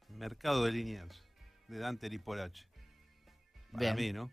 Mercado de Liniers, de Dante Lipolache. Bien. Para mí, ¿no?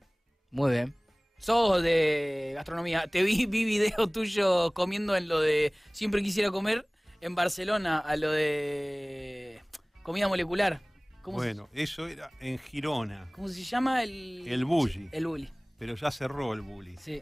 Muy bien. Sos de gastronomía. Te vi, vi video tuyo comiendo en lo de siempre quisiera comer en Barcelona, a lo de comida molecular. ¿Cómo, Bueno, eso era en Girona, ¿Cómo se llama? El, el Bulli. El bully. pero ya cerró el Bulli. Sí.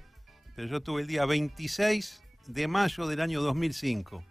Pero yo tuve el día 26 de mayo del año 2005.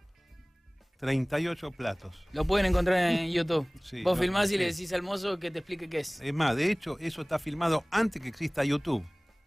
38 platos. Lo pueden encontrar en YouTube. Sí, Vos filmás y le decís al mozo que te explique qué es. Es más, de hecho, eso está filmado antes que exista YouTube.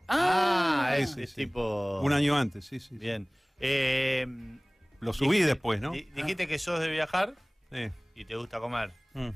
Ah, es, sí, es sí. tipo. Un año antes, sí, sí. sí. Bien. Eh, Lo subí dijiste- después, ¿no? di- Dijiste que sos de viajar Sí. y te gusta comer. Mm.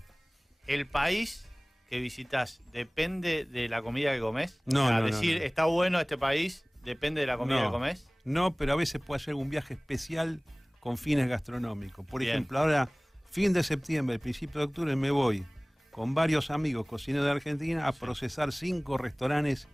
¿El país que visitas depende de la comida que comes? No, O sea, no, no, decir, no. está bueno este país, depende de la comida No. que comes. No, pero a veces puedo hacer un viaje especial con fines gastronómicos. Por Bien. ejemplo, ahora, fin de septiembre, principio de octubre, me voy con varios amigos cocineros de Argentina a procesar cinco restaurantes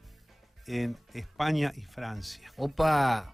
en España y Francia. Opa.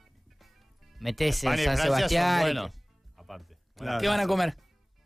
Metés en España y San Francia son Sebastián. buenos, aparte. Claro. ¿Qué van a comer?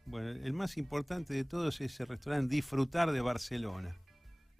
Bueno, el más importante de todos es el restaurante Disfrutar de Barcelona,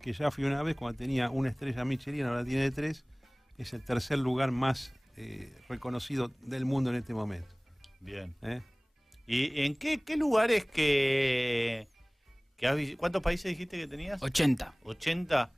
que ya fui una vez cuando tenía una estrella Michelin, ahora tiene tres. Es el tercer lugar más eh, reconocido del mundo en este momento. Bien. ¿eh? ¿Y en qué, qué lugares que, que has ¿Cuántos países dijiste que tenías? 80. 80.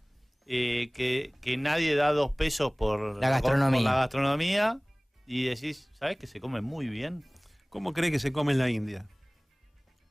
eh, que, que nadie da dos pesos por La gastronomía. por la gastronomía y decís, ¿sabes que se come muy bien? ¿Cómo cree que se come en la India?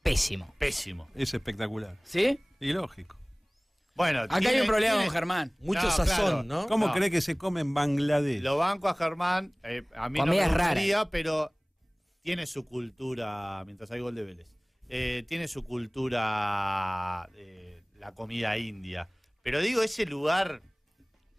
Pésimo. Pésimo. Es espectacular. ¿Sí? Y lógico. Bueno, Acá hay un problema tiene- con Germán. Mucho No, sazón, claro. ¿no? ¿Cómo No. cree que se come en Bangladesh? Lo banco a Germán, eh, a mí Comida no me rara. gustaría, pero tiene su cultura, mientras hay gol de Vélez, eh, tiene su cultura eh, la comida india. Pero digo, ese lugar,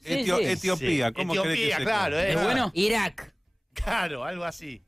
Sí, Etio- sí. Etiopía, Sí, ¿cómo cree que Etiopía, se claro, come? eh. ¿Es bueno? Irak. claro, algo así.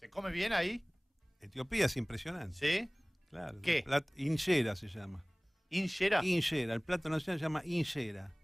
¿Se come bien ahí? Etiopía es impresionante. ¿Sí? Claro. ¿Qué? Plat- injera se llama. ¿Injera? Injera, el plato nacional se llama injera.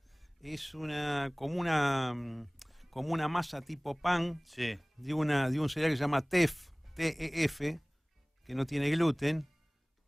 Es una como una como una masa tipo pan Sí. de una de un cereal que se llama TEF, T-E-F, que no tiene gluten,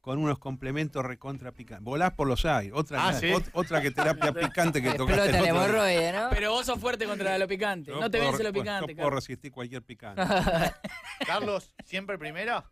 con unos complementos recontra picantes. Volás por los aires. Otra, Ah, ¿sí? ot- otra que terapia picante que tocaste. Explota el el otro día. hemorroide, ¿no? Pero vos sos fuerte contra lo picante. Yo No te vence lo re- picante. Yo puedo Carlos. resistir cualquier picante. Carlos, ¿siempre primera?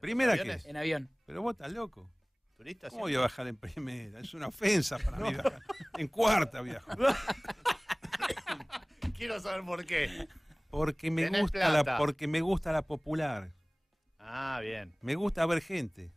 Primera es. En avión. Pero vos estás loco. ¿Turista? ¿Cómo voy a bajar en primera? Es una ofensa para mí viajar. En cuarta viajo. Quiero saber por qué. Porque me Tenés gusta plata. la, porque me gusta la popular. Ah, bien. Me gusta ver gente.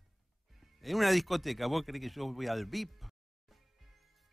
En una discoteca, ¿vos crees que yo voy al VIP?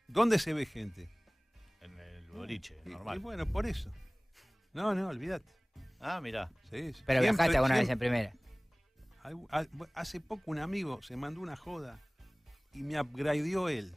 ¿Dónde se ve gente? En el boliche, Y- normal. Y, bueno, por eso. No, no, olvídate. Ah, mirá. Sí, sí. Pero Siempre- viajaste alguna vez en primera. Hace poco un amigo se mandó una joda y me upgradeó él.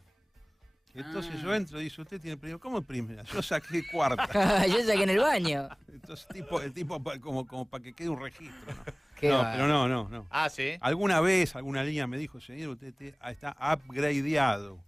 Entonces Ah. yo entro y dice, usted tiene primera. ¿Cómo primera? Yo saqué cuarta. Yo saqué en el baño. Entonces tipo, el tipo como, como para que quede un registro. ¿no? Qué No, va. pero no, no, no. Ah, sí. Alguna vez, alguna línea me dijo, señor, usted te- ah, está upgradeado.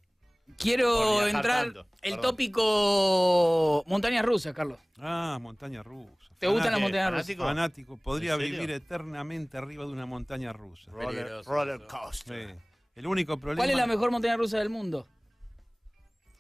Quiero entrar tanto, el perdón. tópico montañas rusas, Carlos. Ah, montaña rusa. ¿Te gustan las montañas rusas? fanático. Fanático. Podría vivir eternamente arriba de una montaña rusa. Roller, roller coaster. Sí. El único problema... ¿Cuál es la mejor montaña rusa del mundo?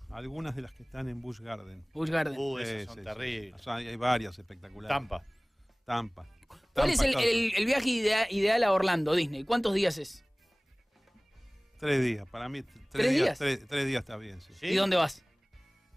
Algunas de las que están en Busch Garden. Busch Garden. Uh, esas son sí. terribles. O sea, hay varias espectaculares. Tampa. Tampa. ¿Cuál es el, claro. el- el viaje idea- ideal a Orlando, Disney? ¿Cuántos días es? Tres días. Para mí, tres, ¿Tres días. días? Tres, tres días está bien, sí. ¿Sí? ¿Y dónde vas?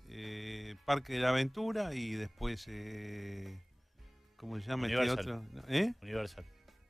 Eh, Parque de la Aventura y después... eh, ¿Cómo se llama este Universal. otro? ¿Eh? Universal.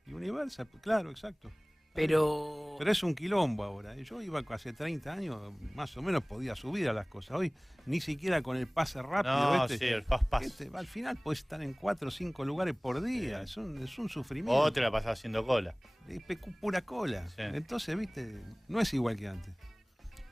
Y Universal, claro, exacto. Pero... Pero es un quilombo ahora. Yo iba hace 30 años, más o menos podía subir a las cosas. Hoy ni siquiera con el pase rápido. No, este, sí, el fast pass. este, al final puedes estar en 4 o 5 lugares por día. Sí. Es, un, es un sufrimiento. O te la pasás haciendo cola. Es pe- pura cola. Sí. Entonces, viste, no es igual que antes.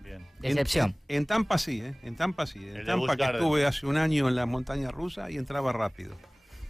Bien. Decepción. En, en Tampa sí, ¿eh? En Tampa sí. En El Tampa que estuve hace un año en la montaña rusa y entraba rápido.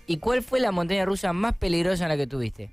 ¿Y cuál fue la montaña rusa más peligrosa en la que tuviste?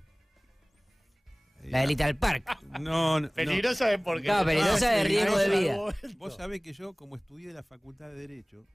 La de Little Park. No, no. Peligrosa es porque. No, peligrosa de riesgo de vida. Vos sabés que yo, como estudié la facultad de Derecho,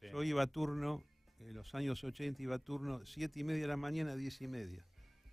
Sí. Yo iba a turno, en los años 80 iba a turno 7 y media de la mañana, 10 y media.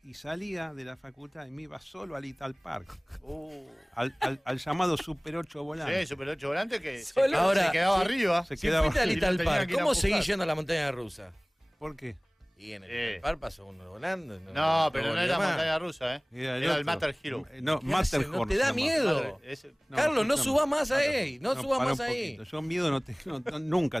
Y salía de la facultad y me iba solo al Ital Park, Uh. al, al- al llamado Super 8 volante. Sí, Super 8 volante que se, Ahora, se quedaba sí. arriba. Se Si quedaba. al Park, ¿cómo seguís yendo a la montaña rusa? ¿Por qué? Y en el Eh. Pasó uno volando. No, pero no volvió era más. montaña rusa, ¿eh? Era Era el otro. Matterhorn. Eh, No. Matterhorn. ¿No te da miedo? No, Carlos, no subas más ahí. No, subas más ahí. Yo miedo no, te- no- no- nunca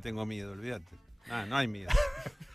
tengo miedo, olvídate. Ah, no hay miedo.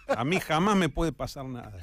A mí jamás me puede pasar nada.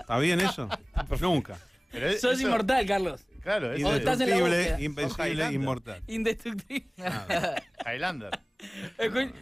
¿Está bien eso? Nunca. pero es- Sos eso- inmortal, Carlos. Claro, es O estás en la búsqueda. Indestructible, invencible, inmortal. Indestructible. Highlander.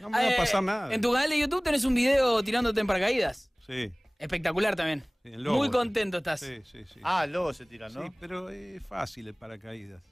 No me va a eh, pasar nada. En tu canal de YouTube tenés un video tirándote en paracaídas. Sí, Espectacular también. sí, el lobo. Muy contento estás. Sí, sí, sí. Ah, luego se tiran, ¿no? Sí, pero es fácil el paracaídas.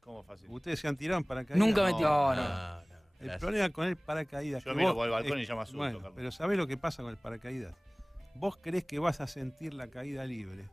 ¿Cómo fácil? ¿Ustedes se han tirado en paracaídas? Nunca me No. No, no. no. El gracias. problema con el paracaídas. Yo que miro vos- por el balcón es- y ya me asusto, Bueno, Carlos. pero ¿sabés lo que pasa con el paracaídas? Vos creés que vas a sentir la caída libre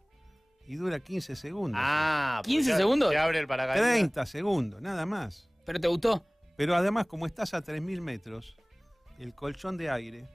y dura 15 segundos. Ah, 15 porque segundos. Se abre el paracaídas. 30 segundos, nada más. ¿Pero te gustó? Pero además, como estás a 3.000 metros, el colchón de aire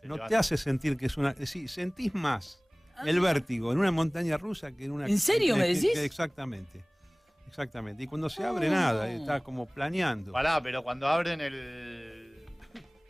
Te no te hace sentir que es una... Sí, sentís más el vértigo en una montaña rusa que en una... ¿En serio me decís? exactamente. Exactamente. Y cuando se abre Ah. nada, está como planeando. Pará, pero cuando abren el,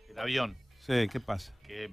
el avión, Sí, ¿qué pasa? que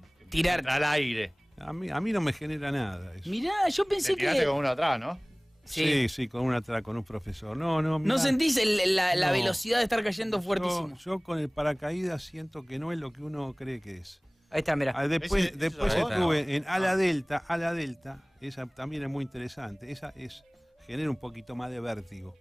al aire. A mí, a mí no me genera nada eso. Mirá, yo Te pensé tiraste que. con uno atrás, ¿no? Sí. Sí, sí, con una tra- con un profesor. No, no, ¿No mirá, sentís el- la, la No. velocidad de estar cayendo yo, fuertísimo? yo con el paracaídas siento que no es lo que uno cree que es. Ahí está, mira. Ah, después después es estuve en Ala Ah. Delta, Ala Delta, esa también es muy interesante. Esa es genera un poquito más de vértigo.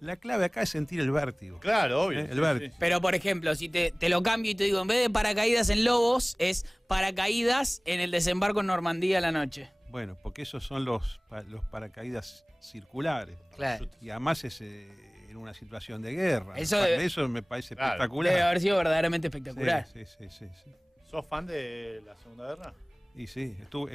La clave acá es sentir el vértigo. Claro, obvio. Eh, el vértigo. sí. Pero, por ejemplo, si te, te lo cambio y te digo, en vez de paracaídas en Lobos, es paracaídas en el desembarco en Normandía a la noche. Bueno, porque esos son los, los paracaídas circulares. Claro. Y además es eh, en una situación de guerra. Eso Eso, me parece Claro. espectacular. Debe haber sido verdaderamente espectacular. Sí, sí, sí, sí, sí. ¿Sos fan de la Segunda Guerra? Y sí, estuve,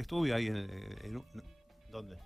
estuve ahí en, en ¿Dónde?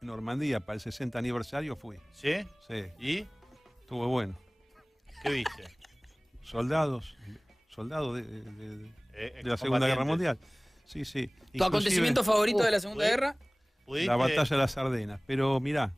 Normandía para el 60 aniversario, fui. ¿Sí? Sí, ¿Y estuvo bueno. qué viste? Soldados, soldados de, de- de- Eh, de la Segunda Guerra. Mundial. Sí, sí. ¿Tu Inclusive acontecimiento favorito Uh, de la Segunda ¿pudi- Guerra? ¿Pudiste? La batalla de las Ardenas. Pero mirá,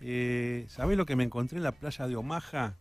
eh, ¿sabés lo que me encontré en la playa de Omaha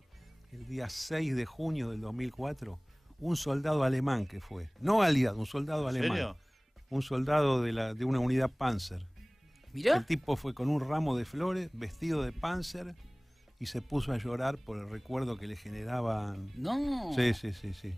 el día 6 de junio del 2004? Un soldado alemán que fue. No aliado, un soldado ¿En alemán. serio? Un soldado de, la, de una unidad Panzer. Mirá. El tipo fue con un ramo de flores, vestido de Panzer, y se puso a llorar por el recuerdo que le generaban. No. Sí, sí, sí, sí.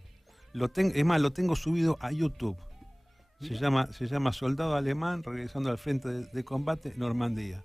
Lo ten- es más, lo tengo subido a YouTube. Se llama, se llama Soldado Alemán regresando al frente de, de combate Normandía.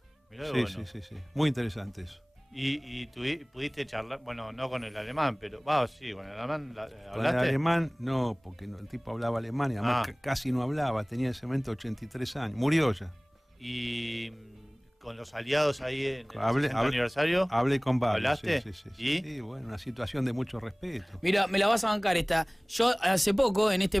Mirá Sí, bueno. sí, sí, sí. Muy interesante eso. Y, y tuvi- pudiste charlar, bueno, no con el alemán, pero, va, sí, con el alemán la- Con el hablaste. alemán, no, porque no, el tipo hablaba alemán y además Ah. ca- casi no hablaba. Tenía en ese momento 83 años. Murió ya. Y mm, con los aliados ahí en el Hablé- 60 hablé- aniversario. Hablé con varios. ¿Hablaste? Sí, sí, sí, ¿Y? sí, bueno, una situación de mucho respeto. Mira, me la vas a bancar esta. Yo hace poco, en este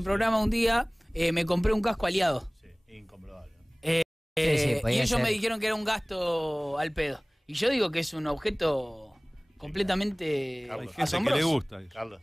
programa, un día, eh, me compré un casco aliado. Sí, incomprobable. Eh, Sí, sí, y podía ellos ser. me dijeron que era un gasto al pedo. Y yo digo que es un objeto completamente Carlos. Hay gente asombroso. que le gusta eso. Carlos,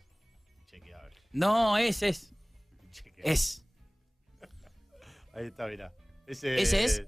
chequea, a ver. No, es, es. Es. Ahí está, mirá. Ese, ¿Ese es?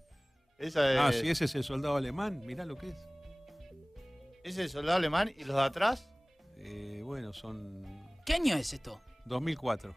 Esa es Ah, sí, ese es el soldado alemán. Mirá lo que es. ese es el soldado alemán y los de atrás. Eh, bueno, son ¿Qué año es esto? 2004.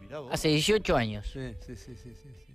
Mirá vos. Hace 18 años. Sí, sí, sí, sí, sí. sí.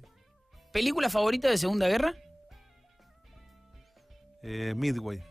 ¿Película favorita de Segunda Guerra? Eh, Midway.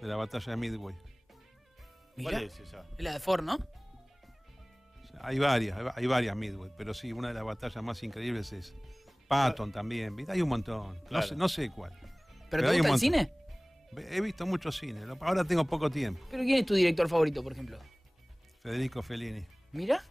De la batalla de Midway. Mirá, ¿Cuál es esa? es la de Ford, ¿no? Hay varias, hay varias Midway, pero sí, una de las batallas más increíbles es Patton también. ¿viste? Hay un montón. No, sé, no sé cuál. ¿Pero Pero te hay un gusta el montón. cine? He visto mucho cine. lo- Ahora tengo poco tiempo. ¿Pero quién es tu director favorito, por ejemplo? Federico Fellini. Mira,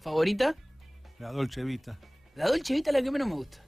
¿favorita? La Dolce Vita. La Dolce Vita es la que menos me gusta.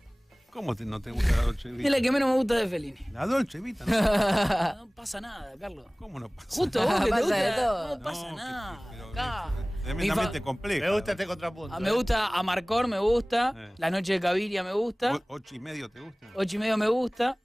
¿Cómo te- no te gusta la Dolce Es Vita? la que menos me gusta de Fellini. La Dolce Vita. ¿no? No pasa nada, Carlos. ¿Cómo no pasa? Justo vos que te gusta, de todo. no pasa No, que- nada. pero acá. es tremendamente Mi compleja. Me gusta este contrapunto. Ah, me eh. gusta Amarcor, me gusta. Eh. La Noche de Caviria me gusta. O- ¿Ocho y medio te gusta? Ocho y medio me gusta.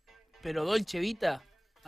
Pero Dolce Vita.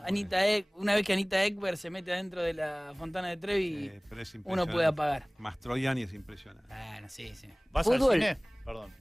Anita Ek- una vez que Anita Ekberg se mete adentro de la fontana de Trevi, Eh, es uno puede apagar. Mastroianni es impresionante. Bueno, sí, sí. ¿Vas al cine? Perdón.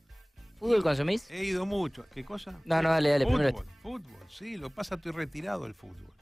¿Fútbol consumís? He ido mucho. ¿Qué cosa? No, no, dale, dale, Fútbol, primero. fútbol, sí, lo pasa estoy retirado del fútbol.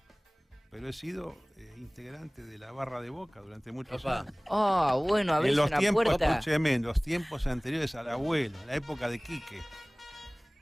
Pero he sido eh, integrante de la barra de Boca durante muchos Papá. años. Ah, bueno, abrís En los una tiempos, puerta. escúcheme, en los tiempos anteriores al abuelo, la época de Quique.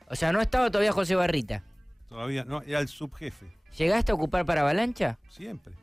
O sea, no estaba todavía José Barrita. Todavía no, era el subjefe, ¿Llegaste a ocupar para Avalancha? siempre.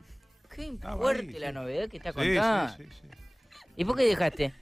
Qué fuerte ahí, la sí. novedad que está Sí, contando. sí, sí, sí. ¿Y por qué dejaste?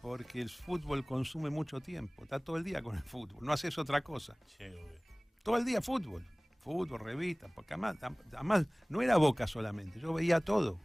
Porque el fútbol consume mucho tiempo. Está todo el día con el fútbol. No haces otra cosa. Sí. Todo el día fútbol. Fútbol, revistas. Porque además, además no era Boca solamente. Yo veía todo.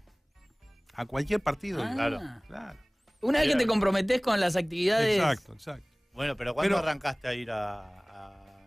A cualquier partido. Ah. Claro. Claro. Una vez que te comprometés con las actividades. Exacto, exacto. Bueno, pero ¿cuándo Pero- arrancaste a ir a,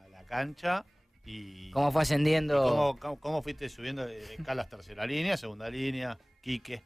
a la cancha? Y, ¿Cómo fue y ascendiendo? cómo, cómo- cómo fuiste subiendo escalas tercera línea, segunda línea, Quique?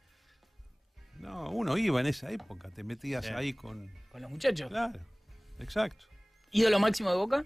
No, uno iba en esa época. Te metías Sí. ahí con. Con los muchachos. Claro. Exacto. ¿Ídolo máximo de Boca?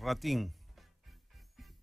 Ratín.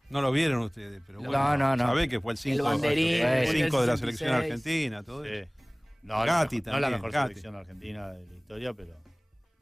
No lo vieron ustedes, pero No, bueno. no, no. Sabés que fue el 5 banderín, el fue el cinco de la 66. selección argentina, todo eso. Sí. No, Gatti no, no la también, mejor Gatti. selección argentina de la historia, pero,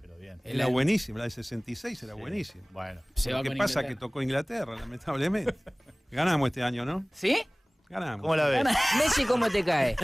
pero bien. Era El- buenísima, la de 66 era Sí. buenísima. Bueno, Se Lo que pasa es que tocó Inglaterra, lamentablemente. Ganamos este año, ¿no? ¿Sí? Ganamos. ¿cómo la ves? Messi, ¿cómo te cae?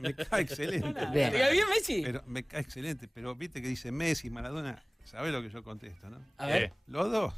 Me cae excelente. Bien. ¿Te cae bien Messi? Pero me cae excelente, pero viste que dice Messi, Maradona, ¿sabés lo que yo contesto, no? A ver. Eh, Los dos,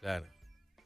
Claro.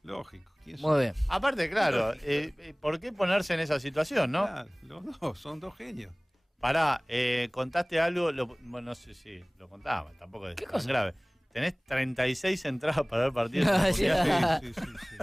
lógico. ¿Quién son? Muy bien. aparte, claro, eh, eh, ¿por qué ponerse en esa situación, no? Claro, los dos, son dos genios. Pará, eh, contaste algo, lo- bueno, no sé si lo contaba, tampoco es ¿Qué tan cosa? grave. Tenés 36 entradas para. No. Mundial. Sí, sí, sí, sí.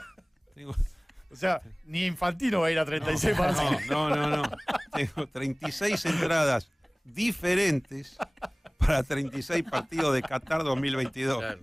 Tengo- O sea, ni Infantino va a ir a 36 partidos. no, no, no, no. Tengo 36 entradas diferentes para 36 partidos de Qatar 2022. Claro.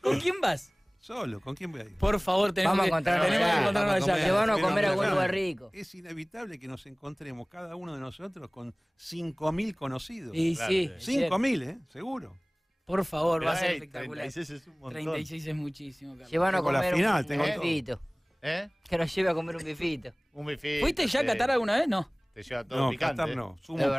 ¿Con quién vas? Solo, ¿con quién voy a ir? Por favor, tenemos Vamos a que, encontrarnos tenemos que allá. encontrarnos Vamos a allá. comer. Llevarnos a comer a algún lugar rico. Es inevitable que nos encontremos cada uno de nosotros con 5.000 conocidos. Y Claro, sí, sí. es cierto. 5.000, ¿eh? Seguro. por favor, Pero, va a ser ey, espectacular. 36 es un montón. 36 es muchísimo, Carlos. A Tengo la comer final, un, tengo un. ¿Eh? Que nos lleve a comer un bifito. Un bifito. ¿Fuiste ya a. Qatar alguna vez? No. Te lleva todo No, picante. Qatar no. Sumo un,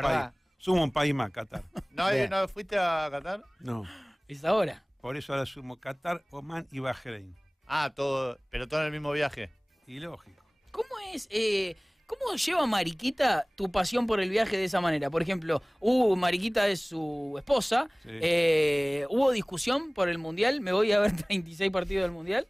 país, sumo un país más, Qatar. ¿No, Bien. ¿No fuiste a Qatar? No. Es ahora. Por eso ahora sumo Qatar, Oman y Bahrein. Ah, todo, pero todo en el mismo viaje. Y lógico. ¿Cómo es, eh, cómo lleva Mariquita tu pasión por el viaje de esa manera? Por ejemplo, uh, Mariquita es su esposa. Sí. eh, ¿Hubo discusión por el Mundial? ¿Me voy a ver 36 partidos del Mundial?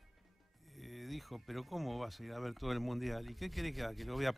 Dijo, pero ¿cómo vas a ir a ver todo el mundial? ¿Y qué quiere que haga? Que lo vea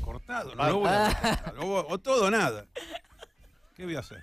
cortado, no lo voy a cortar, o, o todo o nada. ¿Qué voy a hacer?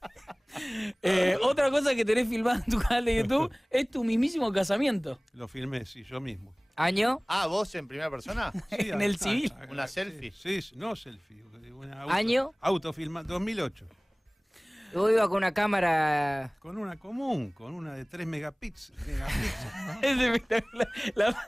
Eh, otra cosa que tenés filmada en tu canal de YouTube es tu mismísimo casamiento. Lo filmé, sí, yo mismo. ¿Año? Ah, vos en primera persona. Sí, En el civil. ¿Una sí, selfie? Sí, sí, no selfie. Una auto, ¿Año? Autofilma, 2008. Yo iba con una cámara. Con una común, con una de 3 megapíxeles. megapíxeles. Es espectacular. La-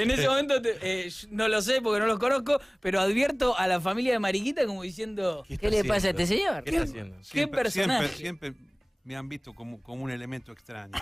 en ese momento te- eh, no lo sé porque no los conozco, pero advierto a la familia de Mariquita como diciendo. está ¿Qué le pasa a este señor? ¿Qué está haciendo? Siempre, personaje? Siempre, siempre me han visto como, como un elemento extraño.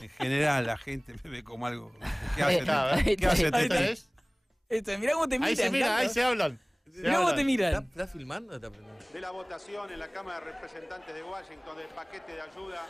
En general, la gente me ve como algo. ¿Qué hace? ¿Qué hace mirá cómo te miran. Ahí se mira, ahí se hablan. Cómo te miran. ¿Está, está filmando o está de la votación en la Cámara de Representantes de Washington del paquete de ayuda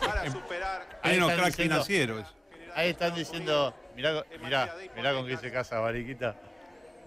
para superar Ahí Pleno están crack diciendo- financiero. es. Ahí están diciendo, mirá, mirá, mirá con qué se casa Mariquita.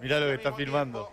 Mirá lo que está filmando.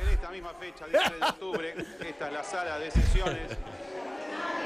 en esta misma fecha, 10 de octubre. Esta es la sala de sesiones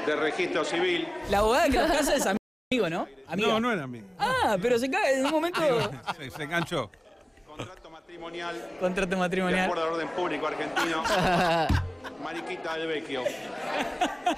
de registro civil. La abogada que los casa es amigo, ¿no? Amiga. No, no era mío. Ah, pero se cae en un momento. Se, se enganchó. Contrato matrimonial Contrato de matrimonial. acuerdo al orden público argentino. Mariquita del Vecchio.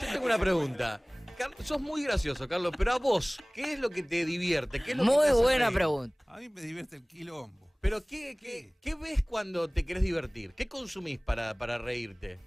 Yo tengo una pregunta. Carlos, sos muy gracioso, Carlos, pero a vos, ¿qué es lo que te divierte? ¿Qué es lo que te Muy buena pregunta. A mí me divierte el quilombo. Pero ¿qué, qué, qué ves cuando te querés divertir? ¿Qué consumís para, para reírte?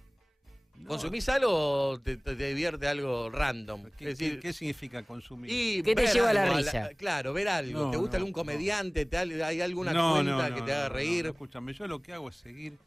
No, ¿Consumís algo o te, te- te divierte algo random? ¿Qué, Es decir, qué- qué significa consumir? y ¿Qué te lleva a la algo, risa? claro, ver algo. No, ¿Te gusta no, algún no. comediante? ¿Te, ha- ¿Hay alguna No, cuenta no, que no, te haga no, reír? no, escúchame, yo lo que hago es seguir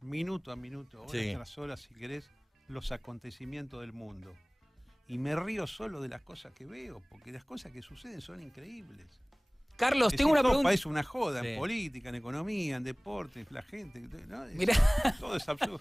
minuto a minuto, horas Sí. tras horas, si querés, los acontecimientos del mundo. Y me río solo de las cosas que veo, porque las cosas que suceden son increíbles. Carlos, Es tengo una todo pregunta. parece una joda Sí. en política, en economía, en deporte, la gente. ¿no? Es- Mirá. Todo es absurdo.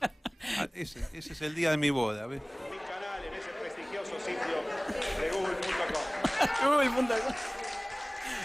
Ah, ese, ese es el día de mi boda. ¿ves? Mi canal en ese prestigioso sitio de google.com. Google.com.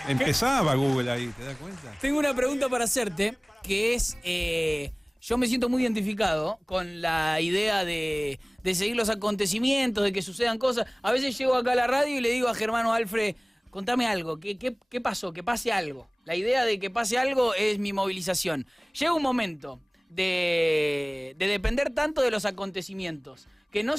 Empezaba Google ahí, ¿te das cuenta? Tengo una pregunta para hacerte, que es, eh, yo me siento muy identificado con la idea de, de seguir los acontecimientos, de que sucedan cosas. A veces llego acá a la radio y le digo a Germano Alfred, contame algo, ¿qué, qué, qué pasó? Que pase algo. La idea de que pase algo es mi movilización. Llega un momento de, de depender tanto de los acontecimientos que no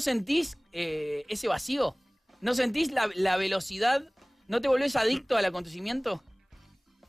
sentís eh, ese vacío, no sentís la, la velocidad, no te volvés adicto al acontecimiento.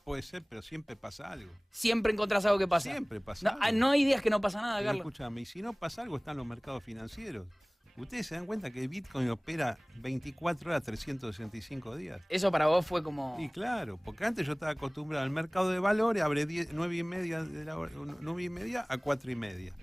Puede ser, pero siempre pasa algo. Siempre encontrás algo que pasa. Siempre pasa No, algo. ah, no hay días que no pasa nada, Pero Carlos. escúchame, y si no pasa algo, están los mercados financieros. Ustedes se dan cuenta que Bitcoin opera 24 horas, 365 días. Eso para vos fue como. Y claro, porque antes yo estaba acostumbrado al mercado de valores, abre 10, 9 y media, de la hora- 9 y media a 4 y media.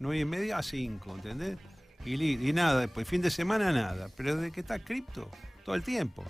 9 y media a 5, ¿entendés? Y, nada, después fin de semana nada. Pero desde que está cripto, todo el tiempo.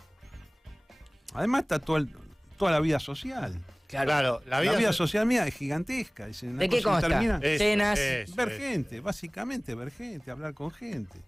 Además está todo el- toda la vida social. Claro, la La vida, vida, social mía es gigantesca. es ¿De qué consta? Eso, Cenas. eso, Ver eso. gente, básicamente ver gente, hablar con gente.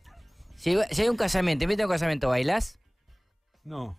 Si, si hay un casamiento, te invitan a un casamiento, ¿bailás? No,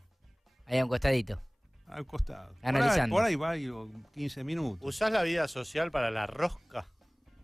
Ahí a un costadito. al costado. Por ahí, Analizando. por ahí bailo 15 minutos. ¿Usás la vida social para la rosca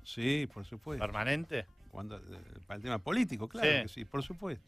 Sí, por supuesto. permanente? Cuando, eh, para el tema político, claro Sí. que sí, por supuesto.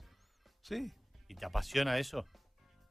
Sí, ¿Y te apasiona eso?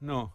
no,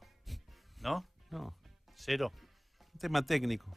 ¿No? no. Cero. Tema técnico.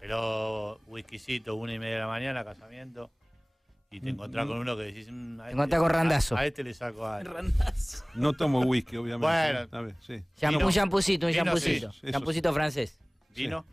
Pero whiskycito, una y media de la mañana, casamiento. Y te encontrás mm. con uno que decís. mm, a Te encontrás con a- randazo. A, este le saco algo. Randazo. No tomo whisky, obviamente. Bueno. A ver, sí. Shampoo, un champucito, un champucito. sí, Champucito francés. ¿Vino?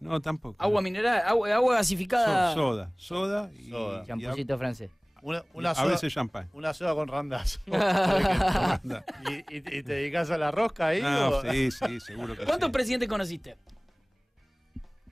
No, tampoco. Agua mineral, agua, agua So- gasificada. soda, soda y, Soda. y a- Champucito francés. Una, una a soda, veces champán. una soda con randazo. Anda. ¿Y, y- y te dedicas a la rosca ahí? No, o- sí, sí, seguro que ¿Cuántos sí. presidentes conociste?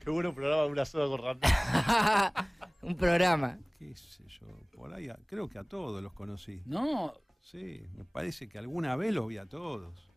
Qué bueno programa de una soda con randazo. un programa. qué sé yo, por ahí, a- creo que a todos los conocí. No. Sí, me parece que alguna vez los vi a todos.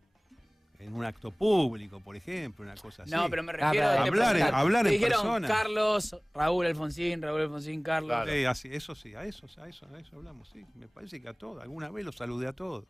En un acto público, por ejemplo, una cosa así. No, pero me Ah, refiero a. hablar en- hablar te en dijeron persona. Carlos, Raúl Alfonsín, Raúl Alfonsín, Carlos. Claro. Sí, así, eso sí, a eso, a eso, a eso hablamos, sí. Me parece que a todos, alguna vez los saludé a todos.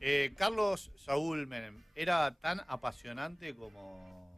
Eh, Carlos Saúl Menem, ¿era tan apasionante como,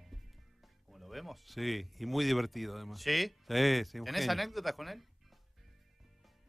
como lo vemos? Sí, y muy divertido además. ¿Sí? Sí, sí, ¿Tenés genio. anécdotas con él?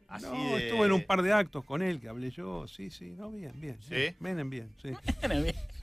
Así No, de- estuve en un par de actos con él que hablé yo, sí, sí, no, bien, bien. ¿Sí? bien. Menem, bien.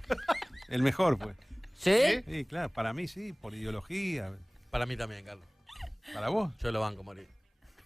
El mejor, pues. ¿Sí? Sí, claro, para mí sí, por ideología. Para mí también, Carlos. Para vos, Yo lo banco morir.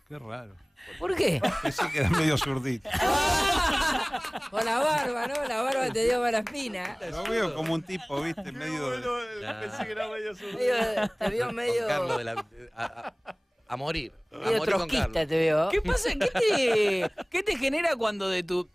qué raro. ¿Por qué? Pensé que era medio zurdito. Con la barba, ¿no? La barba te dio mala espina. Lo veo como un tipo, viste, medio. de- Nah. pensé que era medio zurdo. Medio- te vio Con medio, Carlos de la- a, a- a morir. A medio morir con trotskista, Carlos. te veo. ¿Qué pasa? ¿Qué te, qué te genera cuando de tu,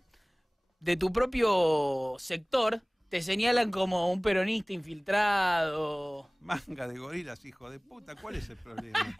de tu propio sector te señalan como un peronista infiltrado? Manga de gorilas, hijo de puta, ¿cuál es el problema?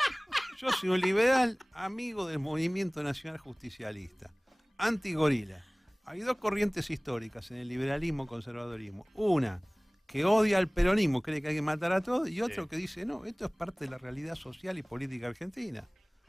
Yo soy un liberal amigo del movimiento nacional justicialista, anti-gorila. Hay dos corrientes históricas en el liberalismo conservadorismo. Una que odia al peronismo, cree que hay que matar a todos, y otro Sí. que dice, no, esto es parte de la realidad social y política argentina.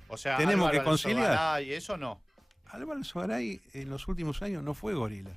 O sea, Tenemos Álvaro que conciliar. Y eso no. Álvaro Sogaray en los últimos años no fue gorila,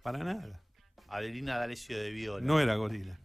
para nada. Adelina D'Alessio de Viola. No era gorila.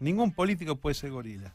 Ningún político puede ser gorila.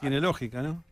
Tiene lógica, ¿no?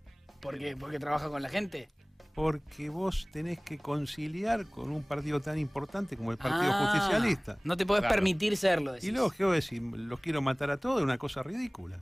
¿Por qué? ¿Porque trabaja con la gente? Porque vos tenés que conciliar con un partido tan importante como el Partido Ah, Justicialista. No te podés Claro. permitir serlo. decís. Y luego, ¿qué voy a decir? Los quiero matar a todos, es una cosa ridícula.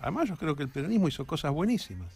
Además, yo creo que el peronismo hizo cosas buenísimas.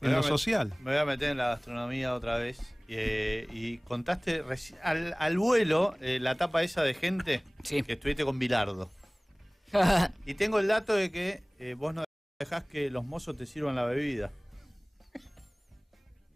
En lo social. Me voy a meter en la gastronomía otra vez. Eh, y contaste al, al vuelo eh, la tapa esa de gente Sí. que estuviste con Bilardo. Y tengo el dato de que eh, vos no dejás que los mozos te sirvan la bebida.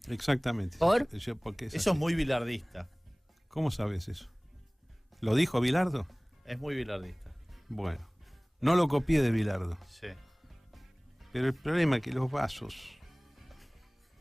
Exactamente. ¿Por? Yo- porque es Eso es muy bilardista. ¿Cómo sabes eso? ¿Lo dijo Bilardo? Es muy bilardista. Bueno, no lo copié de Bilardo. Sí. Pero el problema es que los vasos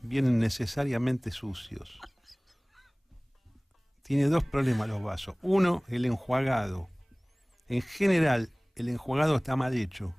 vienen necesariamente sucios. Tiene dos problemas los vasos. Uno, el enjuagado. En general, el enjuagado está mal hecho.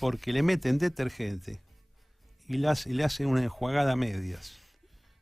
Porque le meten detergente y le hace- le hacen una enjuagada a medias.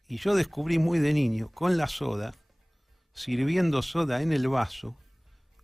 Y yo descubrí muy de niño, con la soda, sirviendo soda en el vaso,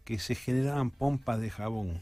que se generaban pompas de jabón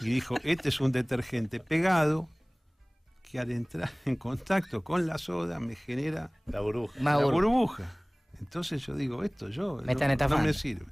y dijo, este es un detergente pegado que al entrar en contacto con la soda me genera La burbuja. La burbuja. Entonces yo digo, esto yo Me no, están no estafando. me sirve.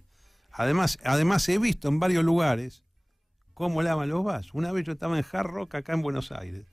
Además, además he visto en varios lugares cómo lavan los vasos. Una vez yo estaba en Hard Rock acá en Buenos Aires.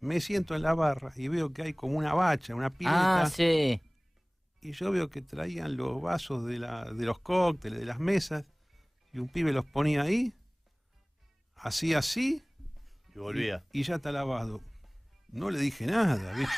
Me siento en la barra y veo que hay como una bacha, una pileta. Ah, sí. Y yo veo que traían los vasos de, la, de los cócteles, de las mesas, y un pibe los ponía ahí, hacía así, Y volvía. y ya está lavado. No le dije nada, ¿viste?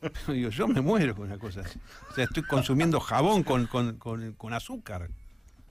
Pero digo, yo me muero con una cosa así. O sea, estoy consumiendo jabón con, con- con- con azúcar.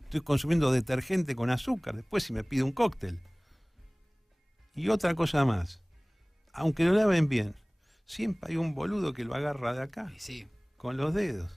Estoy consumiendo detergente con azúcar. Después si me pide un cóctel. Y otra cosa más. Aunque lo laven bien, siempre hay un boludo que lo agarra de acá, Sí. con los dedos.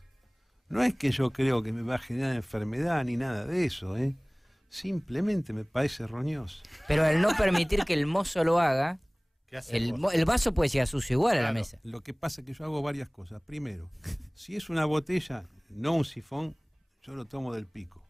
No es que yo creo que me va a generar enfermedad ni nada de eso, ¿eh? Simplemente me parece roñoso. Pero al no permitir que el mozo lo haga, ¿Qué haces el, el vaso puede ser sucio igual a la mesa. Lo que pasa es que yo hago varias cosas. Primero, si es una botella, no un sifón, yo lo tomo del pico.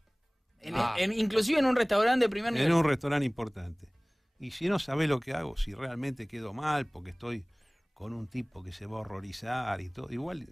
En- Ah. en- inclusive en un restaurante de primer nivel. En un restaurante importante. Y si no sabés lo que hago, si realmente quedo mal, porque estoy con un tipo que se va a horrorizar y todo, igual,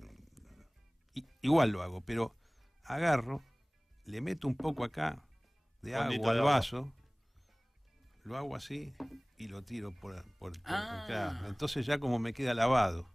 i- igual lo hago, pero agarro, le meto un poco acá de agua al vaso, lo hago así y lo tiro por, por- por- Ah. claro. Entonces ya como me queda lavado.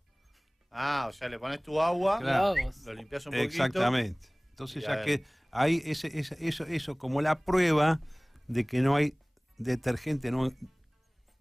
Ah, o sea, le pones tu agua, Claro. Lo limpias un poquito. Exactamente. Entonces ya que hay ese, ese- eso, eso como la prueba de que no hay detergente no,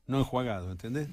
no enjuagado, ¿entendés?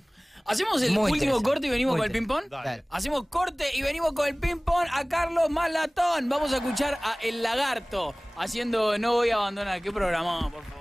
Hacemos el Muy último corte y venimos Muy con el ping-pong. Hacemos corte y venimos con el ping-pong a Carlos Malatón. Vamos a escuchar a El Lagarto haciendo No Voy a Abandonar. Qué programa, por favor.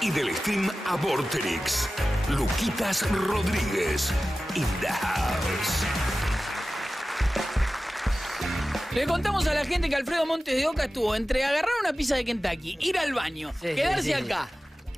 Y del stream a Vorterix, Luquitas Rodríguez, in the house. Le contamos a la gente que Alfredo Montes de Oca estuvo entre agarrar una pizza de Kentucky, ir al baño, Sí, quedarse sí, sí. acá.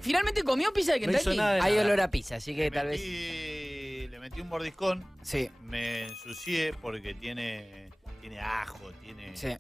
¿Finalmente comió pizza de No hizo Kentucky? nada de Hay nada. olor a pizza, así que Le tal vez. metí, le metí un mordiscón, Sí, me ensucié porque tiene, tiene ajo, tiene sí.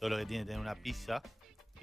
todo lo que tiene tener una pizza.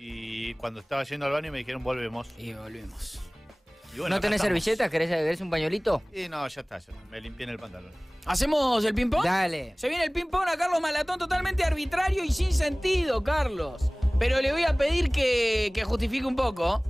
Y cuando estaba yendo al baño me dijeron volvemos. Y bueno, ¿No tenés estamos. servilletas? ¿Querés, querés un pañuelito? Y no, ya está, ya está. Me limpié en el pantalón. ¿Hacemos el ping-pong? Dale. Se viene el ping-pong a Carlos Malatón totalmente arbitrario y sin sentido, Carlos. Pero le voy a pedir que, que justifique un poco.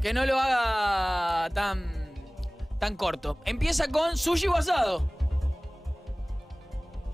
Que no lo haga tan, tan corto. Empieza con sushi o asado.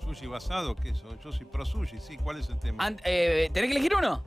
Sushi basado, ¿qué eso? Yo soy pro sushi, sí, ¿cuál es el tema? Eh, ¿Tenés que elegir uno?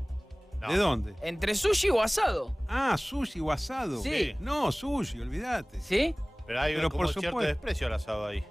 No. ¿De dónde? ¿Entre sushi o asado? Ah, sushi o asado. Sí. No, sushi, olvídate. ¿Sí? Pero hay Pero como por cierto supuesto. desprecio al asado ahí, Eh,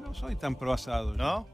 no soy tan pro asado. yo. ¿no?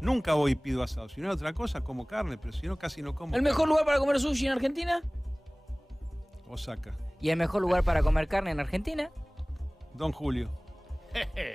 Nunca voy y pido asado. Si no es otra cosa, como carne, pero si no, casi no como. ¿El mejor carne. lugar para comer sushi en Argentina? Osaka. ¿Y el mejor lugar para comer carne en Argentina? Don Julio.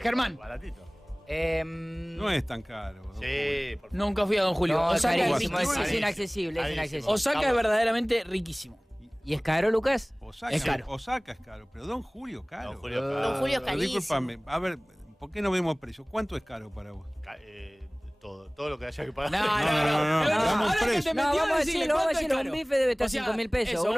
Germán. Baratito. Em, No es tan caro. Sí, por favor. Nunca fui a Don Julio. no, es Osaka es carísimo, es, es inaccesible, es inaccesible. Osaka es verdaderamente riquísimo. ¿Y es caro, Lucas? Osaka Es caro. Osaka es caro, pero Don Julio caro. Don Julio, Ah. caro. Don Julio Pero carísimo. Discúlpame, a ver, ¿por qué no vemos precios? ¿Cuánto es caro para vos? Ca- eh, todo, todo lo que haya que pagar. No, no, no, no, no, damos Ahora que precio. te No, vamos a decirlo, vamos a ¿cuánto es decirlo. Un bife debe estar O sea, 5 mil pesos. eso, un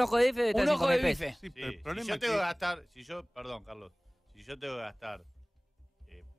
ojo de bife debe estar Un 5 ojo de mil pesos. bife. Sí, Sí, pero el si problema yo es tengo que gastar, si yo, perdón, Carlos, si yo tengo que gastar eh,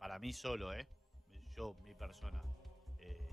para mí solo, ¿eh? Yo, mi persona,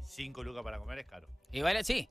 5 lucas para comer es caro. Y vale, sí.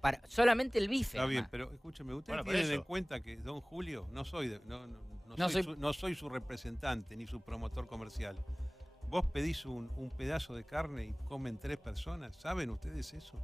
Para, solamente el bife. Está bien, pero escúcheme, ustedes Bueno, tienen en cuenta que Don Julio no soy de- no, no, no No soy, soy- Su, no soy su representante ni su promotor comercial. Vos pedís un, un pedazo de carne y comen tres personas, ¿saben ustedes eso?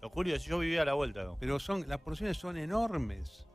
Don Julio, si yo vivía a la vuelta, ¿no? Pero son las porciones son enormes.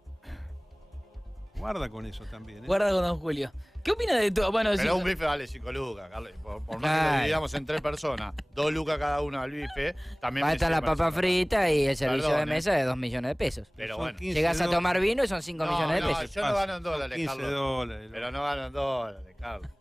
Guarda con eso también. ¿eh? Guarda con Don Julio. ¿Qué opina de todo? Bueno, sí, Pero un bife vale 5 lucas, Carlos. Por, por más que lo dividamos en tres personas, 2 lucas cada uno al bife, también Va a me estar la papa frita y el servicio Perdón, de ¿eh? mesa de 2 millones de pesos. Pero bueno. 15 Llegas a tomar vino y son 5 No, millones de no, pesos. yo no gano en dólares, 15 Carlos. dólares. Pero no gano en dólares, Carlos.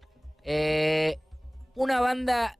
Eh, una banda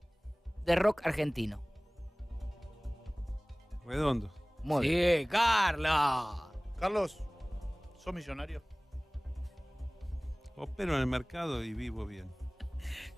de rock argentino. Redondo. Muy bien. Sí, Carla. Carlos, ¿sos millonario? Opero en el mercado y vivo bien.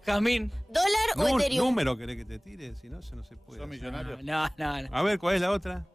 Jamín. ¿Dólar o Nu- Ethereum? ¿Número querés que te tire? Si no, eso no se puede. ¿Sos hacer. millonario? No, no, no. A ver, ¿cuál es la otra?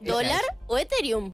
¿Dólar o Ethereum?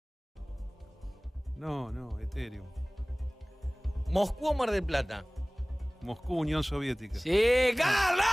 No, no, Ethereum. ¿Moscú o Mar del Plata? Moscú, Unión Soviética. Sí, Carla.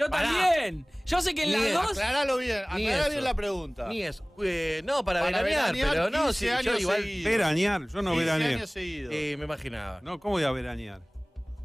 Yo Pará. también. Yo sé que en Bien, las dos. Aclaralo bien, Ni aclará eso. bien la pregunta. Ni eso. Eh, no, para, Para veranear, veranear pero no, 15 sí, yo años igual seguidos. Veranear, yo no 15 veraneo. años seguidos. eh, me imaginaba. No, ¿cómo voy a veranear?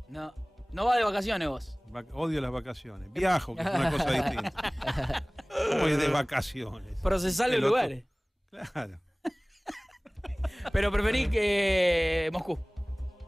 No, no va de vacaciones vos. Va- Odio las vacaciones. Viajo, que es una cosa distinta. ¿Cómo es de vacaciones? Procesar los Pelotudo. lugares. Claro. Pero preferís que Moscú.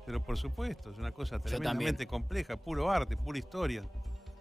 Pero por supuesto, es una cosa también. tremendamente compleja, puro arte, pura historia.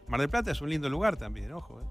Mar del Plata es un lindo lugar también, ojo. ¿eh?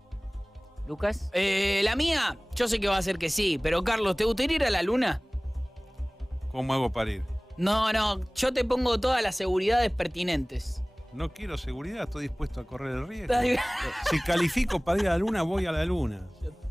Lucas. Eh, la mía, yo sé que va a ser que sí, pero Carlos, ¿te gustaría ir a la luna? ¿Cómo hago para ir? No, no, yo te pongo todas las seguridades pertinentes. No quiero seguridad, estoy dispuesto a correr el riesgo. Bien. Si califico para ir a la Luna, voy a la Luna.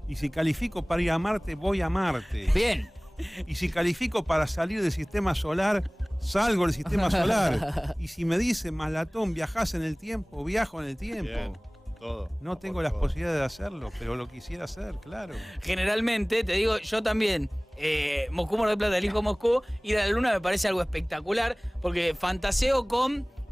Y si califico para ir a Marte, voy a Marte. Bien. Y si califico para salir del sistema solar, salgo del sistema solar. Y si me dice Malatón, viajás en el tiempo, viajo en el tiempo. Bien, todo. No tengo las todo. posibilidades de hacerlo, pero lo quisiera hacer, claro. Generalmente, te digo, yo también, eh, Moscú, Mar del Plata, elijo Moscú, ir a la luna me parece algo espectacular, porque fantaseo con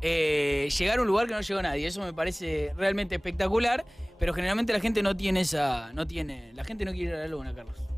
eh, llegar a un lugar que no llegó nadie. Eso me parece realmente espectacular, pero generalmente la gente no tiene esa, no tiene, la gente no quiere ir a la luna, Carlos.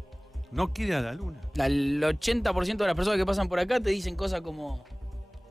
No quiere a la Luna. La- El 80% de las personas que pasan por acá te dicen cosas como...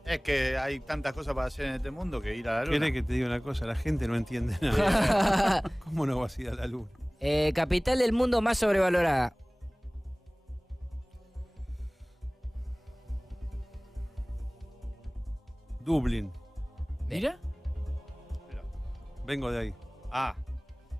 Es que hay tantas cosas para hacer en este mundo que ir a la luna. ¿Querés que te diga una cosa? La gente no entiende nada. ¿Cómo no vas a ir a la Luna? Eh, capital del mundo más sobrevalorada. Dublín. Mira. Vengo de ahí. Ah,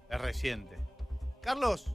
es reciente. Carlos,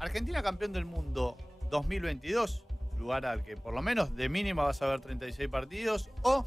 Argentina campeón del mundo 2022, lugar al que por lo menos de mínima vas a ver 36 partidos, o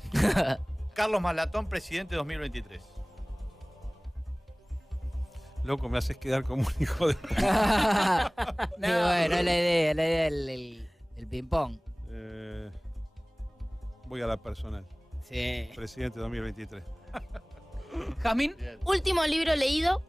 Carlos Malatón, presidente 2023. Loco, me haces quedar como un hijo de... Y bueno, es la idea, la idea del el, el ping-pong. Eh, voy a la personal. Sí. Presidente 2023. Jazmín. Bien. Último libro leído.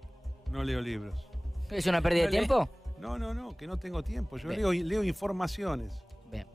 No leo libros. ¿Es una pérdida de No le- tiempo? No, no, no, que no tengo tiempo. Yo leo, leo informaciones. Bien.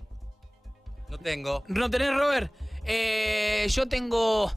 No tengo. No tenés, Robert. Eh, yo tengo.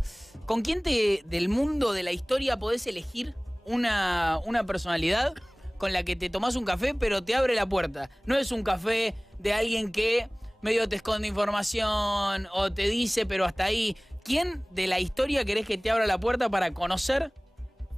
¿Con quién te, del mundo, de la historia, podés elegir una, una personalidad con la que te tomás un café, pero te abre la puerta? No es un café de alguien que medio te esconde información o te dice, pero hasta ahí. ¿Quién de la historia querés que te abra la puerta para conocer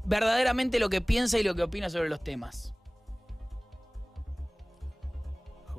verdaderamente lo que piensa y lo que opina sobre los temas?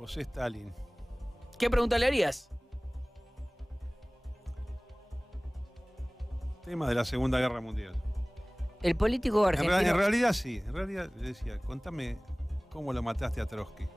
José Stalin. ¿Qué pregunta le harías? Tema de la Segunda Guerra Mundial. El político En, argentino. en realidad sí, en realidad le decía, contame cómo lo mataste a Trotsky.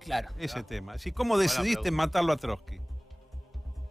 Claro. Ese tema. Sí, ¿Cómo decidiste matarlo a Trotsky?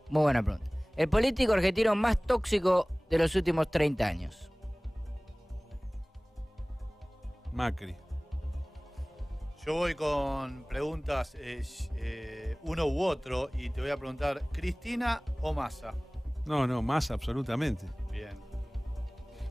Muy buena pregunta. El político argentino más tóxico de los últimos 30 años. Macri. Yo voy con preguntas eh, eh, uno u otro y te voy a preguntar, ¿Cristina o Massa? No, no, más absolutamente. Bien.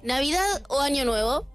¿Navidad o Año Nuevo?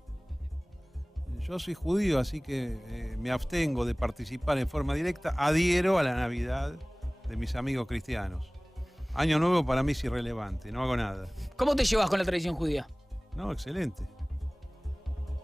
Yo soy judío, así que eh, me abstengo de participar en forma directa. Adhiero a la Navidad de mis amigos cristianos. Año Nuevo para mí es irrelevante, no hago nada. ¿Cómo te llevas con la tradición judía? No, excelente.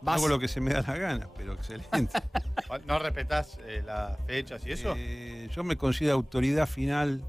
¿Vas? Hago lo que se me da la gana, pero excelente. ¿No respetás eh, las fechas y eso? Eh, yo me considero autoridad final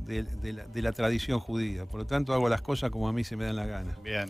de, de la, de la tradición judía, por lo tanto hago las cosas como a mí se me dan la gana. Bien.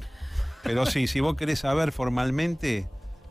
Pero sí, si vos querés saber formalmente,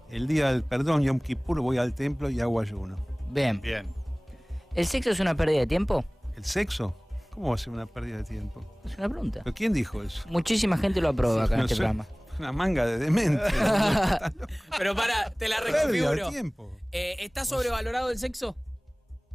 el día del perdón, Yom Kippur, voy al templo y hago ayuno. Bien. Bien. ¿El sexo es una pérdida de tiempo? ¿El sexo? ¿Cómo va a ser una pérdida de tiempo? Es una pregunta. ¿Pero quién dijo eso? Muchísima gente lo aprueba acá en este sé, programa. Una manga de demente. Pero para, te la reconfiguro. tiempo. Eh, ¿Está sobrevalorado el sexo?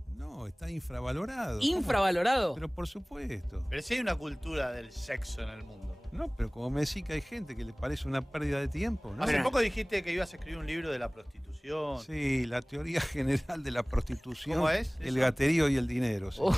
No, está infravalorado. ¿Cómo? ¿Infravalorado? Pero por supuesto. Pero sí hay una cultura del sexo en el mundo. No, pero como me decís que hay gente que le parece una pérdida de tiempo, ¿no? Hace poco dijiste que ibas a escribir un libro de la prostitución. Sí, la teoría general de la prostitución, ¿Cómo es el gaterío y el dinero. sí. Oh,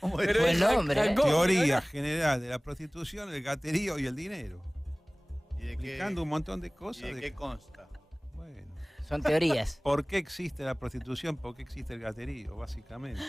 ¿Cómo es? Pero Buen es nombre, ¿eh? Jacob, Teoría general de la prostitución, el gaterío y el dinero. ¿Y de qué, Explicando un montón de y cosas. de de- qué consta? Bueno, son teorías. ¿por qué existe la prostitución? ¿Por qué existe el gaterío, básicamente?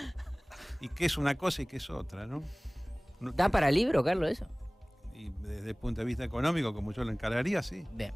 Y qué es una cosa y qué es otra, ¿no? No- ¿Da para libro, Carlos, eso? Y desde el punto de vista económico, como yo lo encararía, sí. Bien.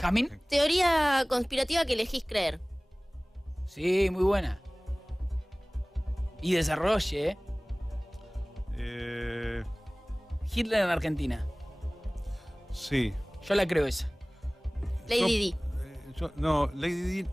¿Jamín? Teoría conspirativa que elegís creer. Sí, muy buena. Y desarrolle, ¿eh? Eh, Hitler en Argentina. sí. Yo la creo esa. Lady Yo- Di. Eh, yo- no, Lady Di,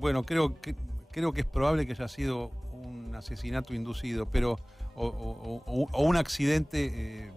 bueno, creo que, creo que es probable que haya sido un asesinato inducido, pero o, o- o- o un accidente eh,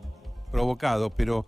provocado, pero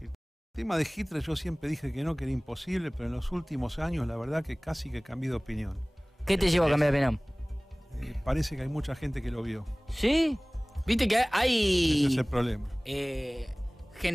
el tema de Hitler yo siempre dije que no, que era imposible, pero en los últimos años la verdad que casi que cambié de opinión. ¿Qué te llevó a cambiar de opinión? Eh, parece que hay mucha gente que lo vio. ¿Sí? Viste que Ese hay es el problema. eh,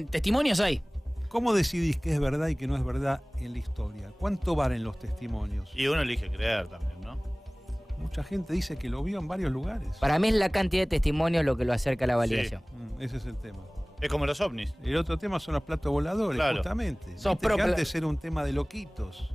testimonios hay. ¿Cómo decidís qué es verdad y qué no es verdad en la historia? ¿Cuánto valen los testimonios? Y uno elige creer también, ¿no? Mucha gente dice que lo vio en varios lugares. Para mí es la cantidad de testimonios lo que lo acerca a la validación. Mm, ese es el tema. Es como los ovnis. El otro tema son los platos voladores, Claro. justamente. Sos pro que antes era un tema de loquitos.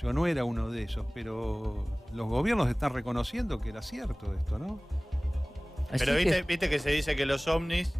Yo no era uno de esos, pero los gobiernos están reconociendo que era cierto esto, ¿no? Así Pero que- viste que se dice que los ovnis,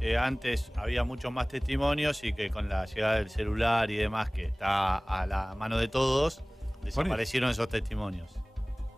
eh, antes había muchos más testimonios y que con la llegada del celular y demás, que está a la mano de todos, desaparecieron esos testimonios.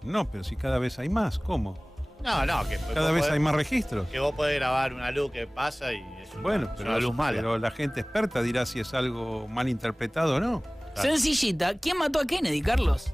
No, pero si cada vez hay más, ¿cómo? No, no, que Cada vos vez podés- hay más registros. Que vos podés grabar una luz que pasa y es una, Bueno, es pero, una luz mala. pero la gente experta dirá si es algo mal interpretado o no. Claro. Sencillita. ¿Quién mató a Kennedy, Carlos?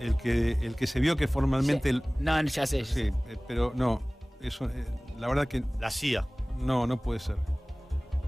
El que, el que se vio que formalmente... el- No, ya sé. ya sé. sí, eh, pero no, eso, eh, la verdad que La CIA. no, no puede ser.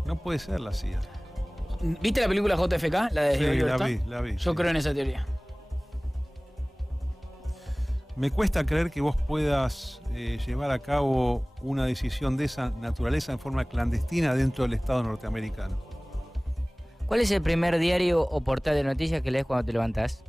No puede ser la CIA. ¿Viste la película JFK? La de Sí, la vi, la vi. Yo sí. creo en esa teoría. Me cuesta creer que vos puedas eh, llevar a cabo una decisión de esa naturaleza en forma clandestina dentro del Estado norteamericano. ¿Cuál es el primer diario o portal de noticias que lees cuando te levantás?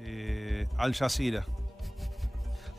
Eh, Al Jazeera.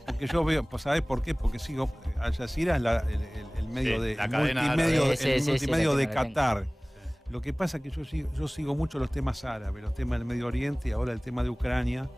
Porque yo veo, pues ¿sabés por qué? Porque sigo. eh, Al Jazeera es la- el, el- el medio Sí, de. la el cadena multimedio, árabe. El sí, multimedio de. Qatar. Lo que pasa es que yo sigo, yo sigo mucho los temas árabes, los temas del Medio Oriente y ahora el tema de Ucrania.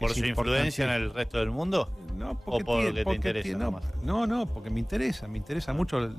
¿Por su influencia en el resto del mundo? No, ¿O porque por tiene- lo que te porque interesa tiene- no, no, no, porque me interesa, me interesa mucho la,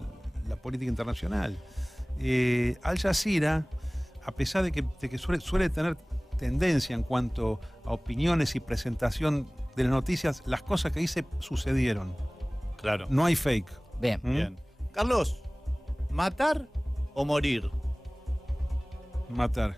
la política internacional. Eh, Al Jazeera, a pesar de que, de que suele, suele tener tendencia en cuanto a opiniones y presentación de las noticias, las cosas que dice sucedieron. Claro. No hay fake. Bien. ¿Mm? Bien. Carlos, ¿matar o morir? Matar.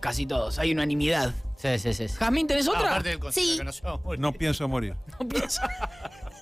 Casi todos, hay unanimidad. Sí, sí, sí. Jazmín, ¿tenés Ah, otra? aparte del concepto Sí. que no se va a morir. No pienso morir. No pienso.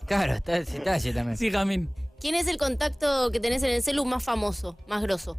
Claro, está ese detalle también. Sí, Jazmín. ¿Quién es el contacto que tenés en el celu más famoso, más grosso?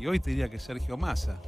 Y hoy te diría que Sergio Massa.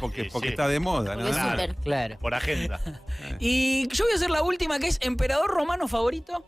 Porque, Sí, porque sí. está de moda, Porque es nada más. súper. Claro. Por agenda. Y yo voy a hacer la última, que es emperador romano favorito.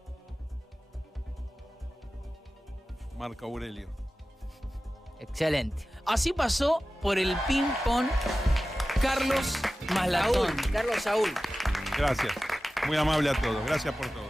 Marco Aurelio. Excelente. Así pasó por el ping-pong Carlos Maslatón. Carlos Saúl. Gracias. Muy amable a todos. Gracias por todo.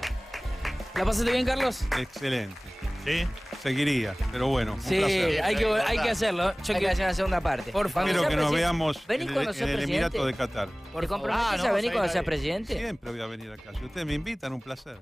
¿La pasaste bien, Carlos? Excelente. ¿Sí? Seguiría, pero bueno, un Sí, placer. hay que, hay que hacerlo. Yo quiero- hacer una segunda parte. Por favor. Espero que sea nos veamos Vení en el, cuando en el Emirato presidente. de Qatar. por ¿Te favor. comprometes Ah, no, a venir a cuando ahí. presidente? Siempre voy a venir acá. Si ustedes me invitan, un placer.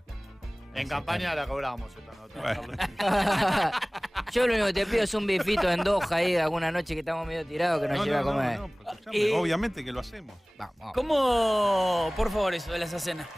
En campaña la cobramos esta nota. Bueno. Yo lo único que te pido es un bifito en Doha ahí alguna noche que estamos medio tirados que nos No, lleve a no, comer. no, obviamente que lo hacemos. Vamos. ¿Cómo, por favor, eso de las cenas?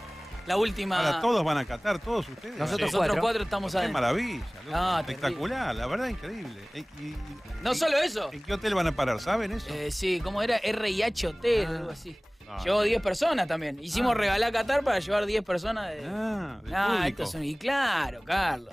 La última. Ahora todos van a Qatar, todos ustedes. Nosotros Nosotros cuatro. cuatro, estamos Qué adentro. maravilla, Ah, espectacular, la verdad increíble. Eh, y- y- No y- solo eso. ¿En qué hotel van a parar? ¿Saben eso? Eh, sí, ¿cómo era? RIH Hotel, algo así. Ah. Llevó 10 personas también. Hicimos Ah. regalar a Qatar para llevar 10 personas de. ah, Ah, público. estos son- Y claro, Carlos.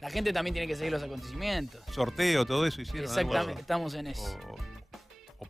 La gente también tiene que seguir los acontecimientos. Sorteo, todo eso hicieron. Exactamente, estamos en eso. O,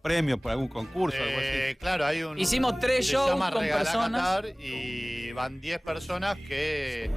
o premio por algún concurso, algo Eh, así. claro, hay un. Hicimos tres se shows llama con Regala personas. Qatar y van 10 personas que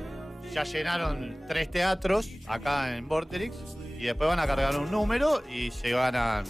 ya llenaron tres teatros acá en Vorterix y después van a cargar un número y se ganan,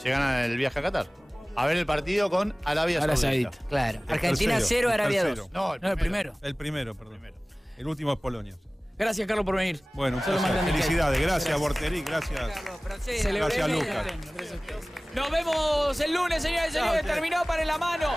se ganan el viaje a Qatar. A ver el partido con Arabia Arabia Saudita. Saudita. Claro. El Argentina tercero, 0, el Arabia tercero. 2. No, el No, el primero. El primero, perdón. Primero. El último es Polonia. Gracias, Carlos, por venir. Bueno. Felicidades. Gracias, Borteric. Gracias. Gracias, Lucas. Gracias a ustedes. Nos vemos el lunes, señores y señores. Terminó para en la mano.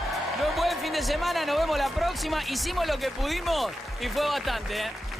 Un buen fin de semana. Nos vemos la próxima. Hicimos lo que pudimos y fue bastante. ¿eh?